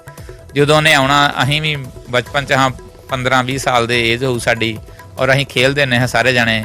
ਜਦੋਂ ਉਹਨੇ ਆਉਣਾ, ਅਸੀਂ ਵੀ ਬਚਪਨ ਚ ਹਾਂ 15 20 ਸਾਲ ਦੇ ਏਜ ਹੋਊ ਸਾਡੀ, ਔਰ ਅਸੀਂ ਖੇਲਦੇ ਨੇ ਸਾਰੇ ਜਾਣੇ।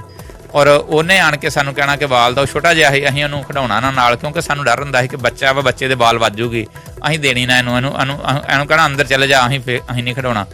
ਔਰ ਉਹਨੇ ਆਣ ਕੇ ਸਾਨੂੰ ਕਹਿਣਾ ਕਿ ਬਾਲ ਦਾ ਉਹ ਛੋਟਾ ਜਿਹਾ ਸੀ ਅਸੀਂ ਉਹਨੂੰ ਖਿਡਾਉਣਾ ਨਾ ਨਾਲ, ਕਿਉਂਕਿ ਸਾਨੂੰ ਡਰ ਹੁੰਦਾ ਸੀ ਕਿ ਬੱਚਾ ਵਾ, ਬੱਚੇ ਦੇ ਬਾਲ ਵੱਜੂਗੀ। ਅਸੀਂ ਦੇਣੀ ਨਾ ਇਹਨੂੰ ਇਹਨੂੰ ਇਹਨੂੰ ਕਹਿਣਾ ਅੰਦਰ ਚਲੇ ਜਾ, ਅਸੀਂ ਅਸੀਂ ਨਹੀਂ ਖਿਡਾਉਣਾ।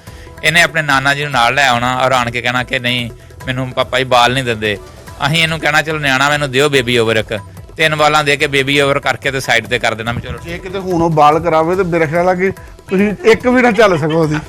ਇਹਨੇ ਆਪਣੇ ਨਾਨਾ ਜੀ ਨੂੰ ਨਾਲ ਲੈ ਆਉਣਾ ਔਰ ਆਣ ਕੇ ਕਹਿਣਾ ਕਿ ਨਹੀਂ, ਮੈਨੂੰ ਪਾਪਾ ਜੀ ਬਾਲ ਨਹੀਂ ਦਿੰਦੇ। ਅਸੀਂ ਇਹਨੂੰ ਕਹਿਣਾ, ਚਲੋ ਨਿਆਣਾ ਮੈਨੂੰ ਦਿਓ ਬੇਬੀ ਓਵਰ ਇੱਕ। ਤਿੰਨ ਬਾਲਾਂ ਦੇ ਕੇ ਬੇਬੀ ਓਵਰ ਕਰਕੇ ਤੇ ਸਾਈਡ ਤੇ ਕਰ ਦੇਣਾ ਵੀ ਚਲੋ ਜੇ ਕਿਤੇ ਹੁਣ ਉਹ ਬਾਲ ਕਰਾਵੇ ਤੇ ਮੇਰੇ ਖਿਆਲ ਆ ਕਿ ਤੁਸੀਂ ਇੱਕ ਵੀ ਨਾ ਚੱਲ ਸਕੋ ਉਹਦੀ।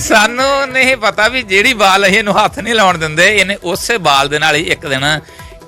ਸਾਨੂੰ ਨਹੀਂ ਪਤਾ ਵੀ ਜਿਹੜੀ ਬਾਲ ਅਸੀਂ ਇਹਨੂੰ ਹੱਥ ਨਹੀਂ ਲਾਉਣ ਦਿੰਦੇ, ਇਹਨੇ ਉਸੇ ਬਾਲ ਦੇ ਨਾਲ ਹੀ ਇੱਕ ਦਿਨ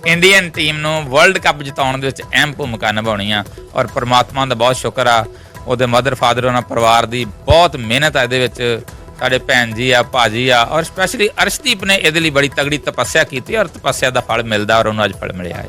ਇੰਡੀਅਨ ਟੀਮ ਨੂੰ ਵਰਲਡ ਕੱਪ ਜਿਤਾਉਣ ਦੇ ਵਿੱਚ ਅਹਿਮ ਭੂਮਿਕਾ ਨਿਭਾਉਣੀ ਆ। ਔਰ ਪ੍ਰਮਾਤਮਾ ਦਾ ਬਹੁਤ ਸ਼ੁਕਰ ਆ, ਉਹਦੇ ਮਦਰ ਫਾਦਰ ਉਹਨਾਂ ਪਰਿਵਾਰ ਦੀ ਬਹੁਤ ਮਿਹਨਤ ਆ ਇਹਦੇ ਵਿੱਚ। ਸਾਡੇ ਭੈਣ ਜੀ ਆ, ਭਾਜੀ ਆ, ਔਰ ਸਪੈਸ਼ਲੀ ਅਰਸ਼ਦੀਪ ਨੇ ਇਹਦੇ ਲਈ ਬੜੀ ਤਗੜੀ ਤਪੱਸਿਆ ਕੀਤੀ ਔਰ ਤਪੱਸਿਆ ਦਾ ਫਲ ਮਿਲਦਾ ਔਰ ਉਹਨੂੰ ਅੱਜ ਫਲ ਮਿਲਿਆ ਹੈ।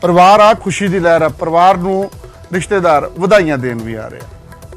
ਪਰਿਵਾਰ ਆ, ਖੁਸ਼ੀ ਦੀ ਲਹਿਰ ਆ, ਪਰਿਵਾਰ ਨੂੰ ਰਿਸ਼ਤੇਦਾਰ ਵਧਾਈਆਂ ਦੇਣ ਵੀ ਆ ਰਿਹਾ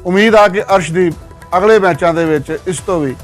ਉਮੀਦ ਆ ਕਿ ਅਰਸ਼ਦੀਪ ਅਗਲੇ ਮੈਚਾਂ ਦੇ ਵਿੱਚ ਇਸ ਤੋਂ ਵੀ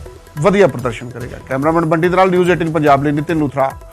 ਵਧੀਆ ਪ੍ਰਦਰਸ਼ਨ ਕਰੇਗਾ। ਕੈਮਰਾਮੈਨ ਬੰਡੀ ਦੇ ਨਾਲ ਨਿਊਜ਼ 18 ਪੰਜਾਬ ਲਈ ਨਿਤਿਨ ਲੂਥਰਾ।